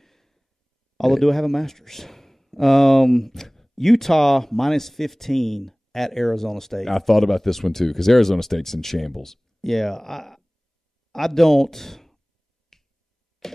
Although, do I have a master's? Um, Utah minus 15 at Arizona State. I thought about this one too because Arizona State's in shambles. yeah, I, I don't,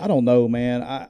I don't know, man. I,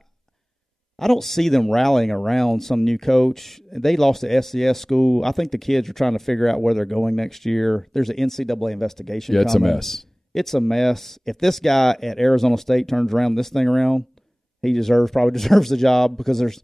I don't see them rallying around some new coach. They lost to SCS school. I think the kids are trying to figure out where they're going next year. There's an NCAA investigation. Yeah, it's a mess. It's a mess. If this guy at Arizona State turns around this thing around, he deserves probably deserves the job because there's,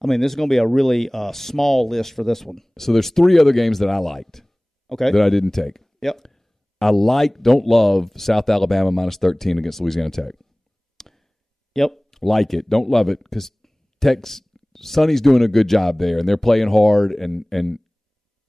I mean, this is going to be a really uh, small list for this one. So there's three other games that I liked Okay. that I didn't take. Yep. I like, don't love South Alabama minus 13 against Louisiana Tech. Yep. Like it, don't love it because Tech's Sonny's doing a good job there, and they're playing hard, and and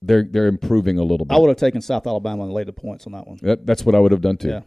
they're they're improving a little bit. I would have taken South Alabama and laid the points on that one. That, that's what I would have done too. Yeah.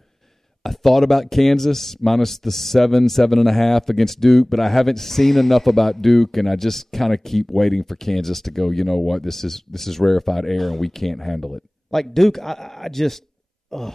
I thought about Kansas minus the seven, seven and a half against Duke, but I haven't seen enough about Duke, and I just kind of keep waiting for Kansas to go. You know what? This is this is rarefied air, and we can't handle it. Like Duke, I, I just, ugh.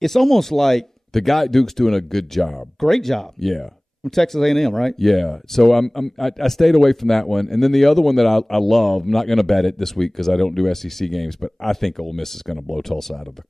it's almost like The guy at Duke's doing a good job. great job. Yeah, from Texas A&M, right? Yeah. So I'm, I'm I, I stayed away from that one, and then the other one that I, I love. I'm not going to bet it this week because I don't do SEC games, but I think Ole Miss is going to blow Tulsa out of the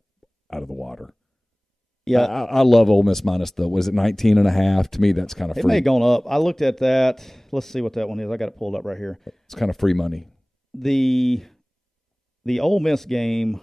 out of the water. Yeah, I, I love Ole Miss minus the was it 19 and a half? To me, that's kind of it free. may have gone up. I looked at that. Let's see what that one is. I got it pulled up right here. It's kind of free money. The the Ole Miss game.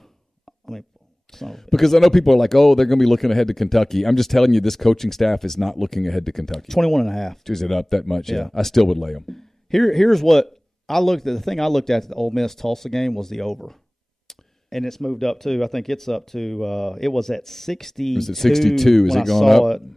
I mean, so Because I know people are like, oh, they're going to be looking ahead to Kentucky. I'm just telling you, this coaching staff is not looking ahead to Kentucky. 21 and a half. Is it up that much? Yeah. I still would lay them. Here, here's what I looked at. The thing I looked at the Ole Miss Tulsa game was the over, and it's moved up too. I think it's up to. Uh, it was at sixty. Is it 62? Is it going saw up? It.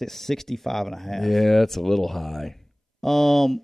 It's at 65 and a half. Yeah, it's a little high. Um,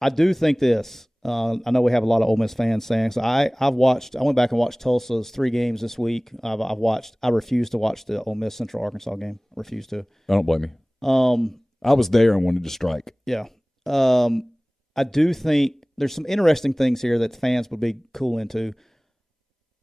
I do think this. Uh, I know we have a lot of Ole Miss fans saying so. I I've watched. I went back and watched Tulsa's three games this week. I've, I've watched. I refuse to watch the Ole Miss Central Arkansas game. I refuse to. I don't blame you. Um, I was there and wanted to strike. Yeah. Um, I do think there's some interesting things here that fans would be cool into.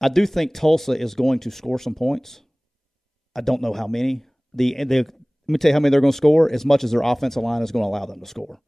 I do think Tulsa is going to score some points. I don't know how many. The, the let me tell you how many they're going to score. As much as their offensive line is going to allow them to score,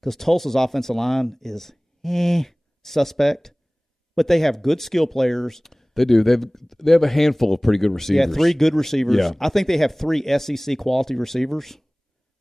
because Tulsa's offensive line is eh, suspect, but they have good skill players. They do. They've they have a handful of pretty good receivers. Yeah, three good receivers. Yeah. I think they have three SEC quality receivers.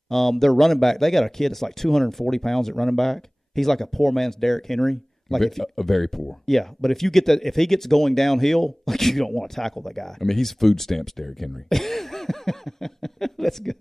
Um, their running back, they got a kid that's like 240 pounds at running back. He's like a poor man's Derrick Henry. Like if you, a, very poor. yeah, but if you get that, if he gets going downhill, like you don't want to tackle that guy. I mean, he's food stamps, Derrick Henry. That's good.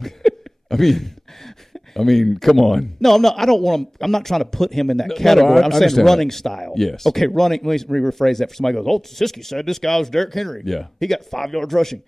I mean, I mean, come on. No, I'm not. I don't want him. I'm not trying to put him in that No, no, category. I- I'm I saying understand running style. Yes. Okay, running. Let me rephrase that for somebody goes, "Oh, Siskey said this guy was Derrick Henry." Yeah. he got five yards rushing.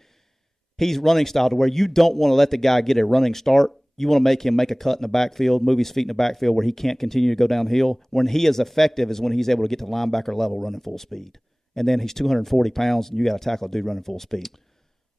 He's running style to where you don't want to let the guy get a running start. You want to make him make a cut in the backfield, move his feet in the backfield where he can't continue to go downhill. When he is effective is when he's able to get to linebacker level running full speed. And then he's 240 pounds, and you got to tackle a dude running full speed.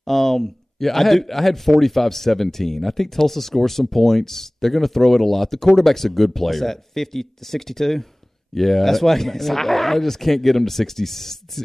Um, Yeah, I, I had I had 45-17. I think Tulsa scores some points. They're going to throw it a lot. The quarterback's a good player. is that 50 to 62? Yeah, That's why- I, I just can't get him to sixty.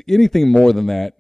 Anything more than that.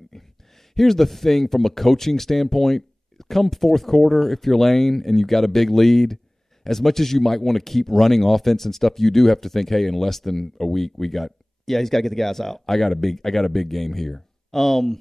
Here's the thing: from a coaching standpoint, come fourth quarter, if you're Lane and you got a big lead, as much as you might want to keep running offense and stuff, you do have to think, hey, in less than a week, we got Yeah, he's got to get the guys out. I got a big I got a big game here. Um,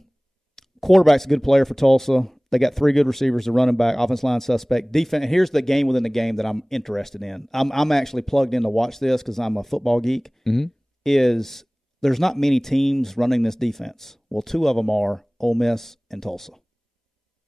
quarterback's a good player for Tulsa. They got three good receivers, a running back, offense line suspect, defense. Here's the game within the game that I'm interested in. I'm I'm actually plugged in to watch this because I'm a football geek. Mhm. Is there's not many teams running this defense. Well, two of them are Ole Miss and Tulsa.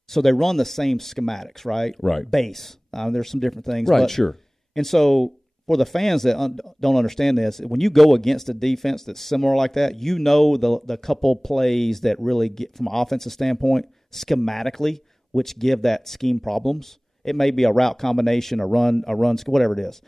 So they run the same schematics, right? Right. Base. Um, there's some different things, Right, but- sure. and so, for the fans that un- don't understand this, when you go against a defense that's similar like that, you know the the couple plays that really get from an offensive standpoint schematically, which give that scheme problems. It may be a route combination, a run, a run, whatever it is.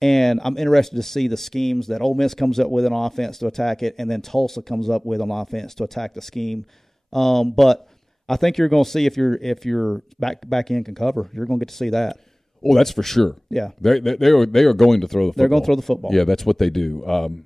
And I'm interested to see the schemes that Ole Miss comes up with an offense to attack it, and then Tulsa comes up with an offense to attack the scheme. Um, but I think you're going to see if you're if you're back back end can cover, you're going to get to see that. Oh, that's for sure. Yeah. They they, they are they are going to throw the football. They're going to throw the football. Yeah, that's what they do. Um,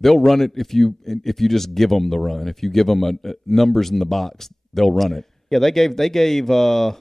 they'll run it if you if you just give them the run. If you give them a, a numbers in the box, they'll run it. Yeah, they gave they gave uh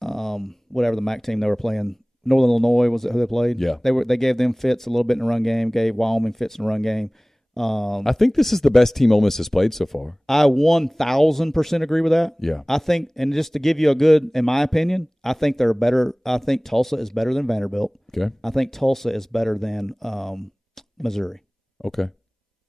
um whatever the MAC team they were playing. Northern Illinois was it who they played? Yeah. They were they gave them fits a little bit in the run game, gave Wyoming fits in the run game. Um I think this is the best team Ole Miss has played so far. I one thousand percent agree with that. Yeah. I think and just to give you a good in my opinion, I think they're better I think Tulsa is better than Vanderbilt. Okay. I think Tulsa is better than um Missouri. Okay.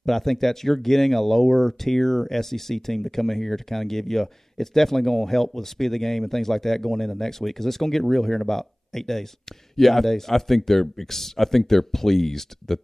But I think that's you're getting a lower tier SEC team to come in here to kind of give you. A, it's definitely going to help with the speed of the game and things like that going into next week because it's going to get real here in about eight days. Yeah, I, days. I think they're ex- I think they're pleased that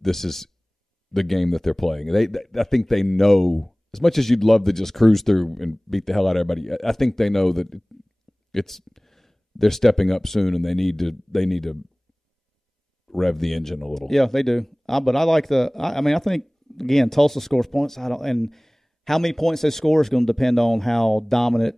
this is the game that they're playing. They, they I think they know as much as you'd love to just cruise through and beat the hell out of everybody. I- I think they know that it's they're stepping up soon and they need to they need to rev the engine a little. Yeah, they do. Uh, but I like the. I, I mean, I think again, Tulsa scores points. I don't, and how many points they score is going to depend on how dominant,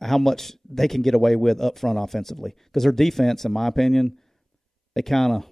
how much they can get away with up front offensively. Because their defense, in my opinion, they kind of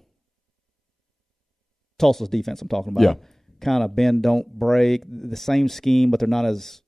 Tulsa's defense. I'm talking about. Yeah. Kind of bend, don't break. The same scheme, but they're not as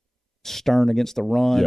stern against the run.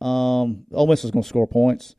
Um, Ole Miss is going to score points.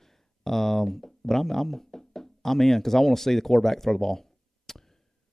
Um, but I'm I'm I'm in because I want to see the quarterback throw the ball.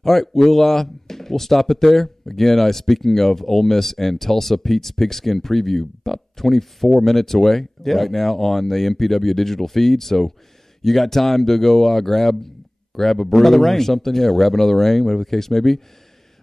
All right, we'll uh, we'll stop it there. Again, uh, speaking of Ole Miss and Tulsa, Pete's Pigskin preview about 24 minutes away Yeah. right now on the MPW digital feed. So you got time to go uh, grab grab a brew or something. Yeah, grab another Reign, whatever the case may be.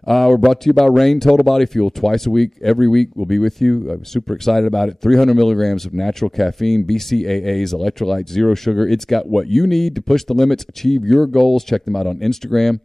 Uh, we're brought to you by Reign Total Body Fuel twice a week. Every week we'll be with you. I'm super excited about it. 300 milligrams of natural caffeine, BCAAs, electrolytes, zero sugar. It's got what you need to push the limits, achieve your goals. Check them out on Instagram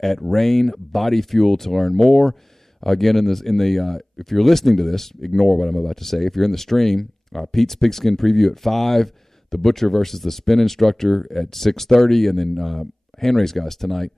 at Reign Body Fuel to learn more. Again, in this, in the uh, if you're listening to this, ignore what I'm about to say. If you're in the stream, uh, Pete's Pigskin preview at five, the Butcher versus the Spin Instructor at six thirty, and then uh, hand raise guys tonight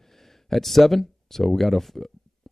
at seven. So we got a,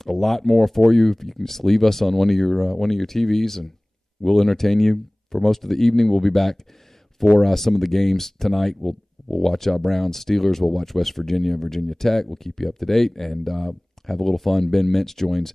a lot more for you. If you can just leave us on one of your uh, one of your TVs, and we'll entertain you for most of the evening. We'll be back for uh, some of the games tonight. We'll we'll watch uh, Browns, Steelers. We'll watch West Virginia, Virginia Tech. We'll keep you up to date and uh, have a little fun. Ben Mintz joins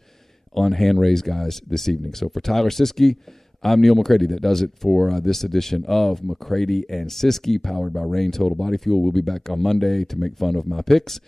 on hand raise guys this evening. So for Tyler Siskey, I'm Neal McCready. That does it for uh, this edition of McCready and Siskey, powered by Reign Total Body Fuel. We'll be back on Monday to make fun of my picks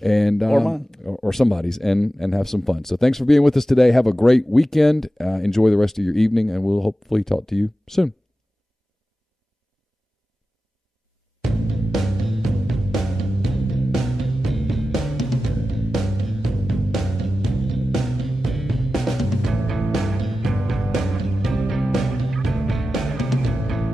and Or um, mine. or, or somebody's and and have some fun. So thanks for being with us today. Have a great weekend. Uh, enjoy the rest of your evening, and we'll hopefully talk to you soon.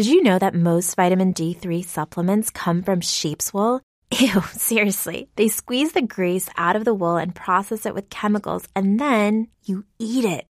Did you know that most vitamin D3 supplements come from sheep's wool? Ew, seriously. They squeeze the grease out of the wool and process it with chemicals, and then you eat it.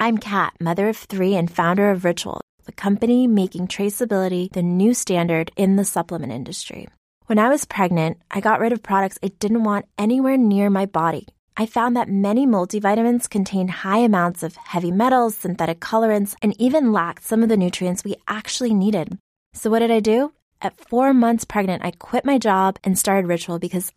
I'm Kat, mother of three and founder of Ritual, the company making traceability the new standard in the supplement industry. When I was pregnant, I got rid of products I didn't want anywhere near my body. I found that many multivitamins contain high amounts of heavy metals, synthetic colorants, and even lacked some of the nutrients we actually needed. So, what did I do? At four months pregnant, I quit my job and started Ritual because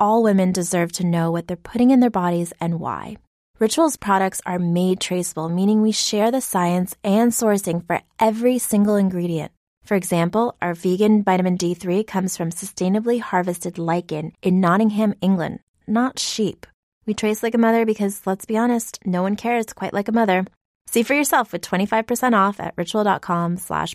all women deserve to know what they're putting in their bodies and why. Ritual's products are made traceable, meaning we share the science and sourcing for every single ingredient. For example, our vegan vitamin D3 comes from sustainably harvested lichen in Nottingham, England, not sheep. We trace like a mother because, let's be honest, no one cares quite like a mother. See for yourself with 25% off at ritual.com slash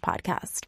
podcast.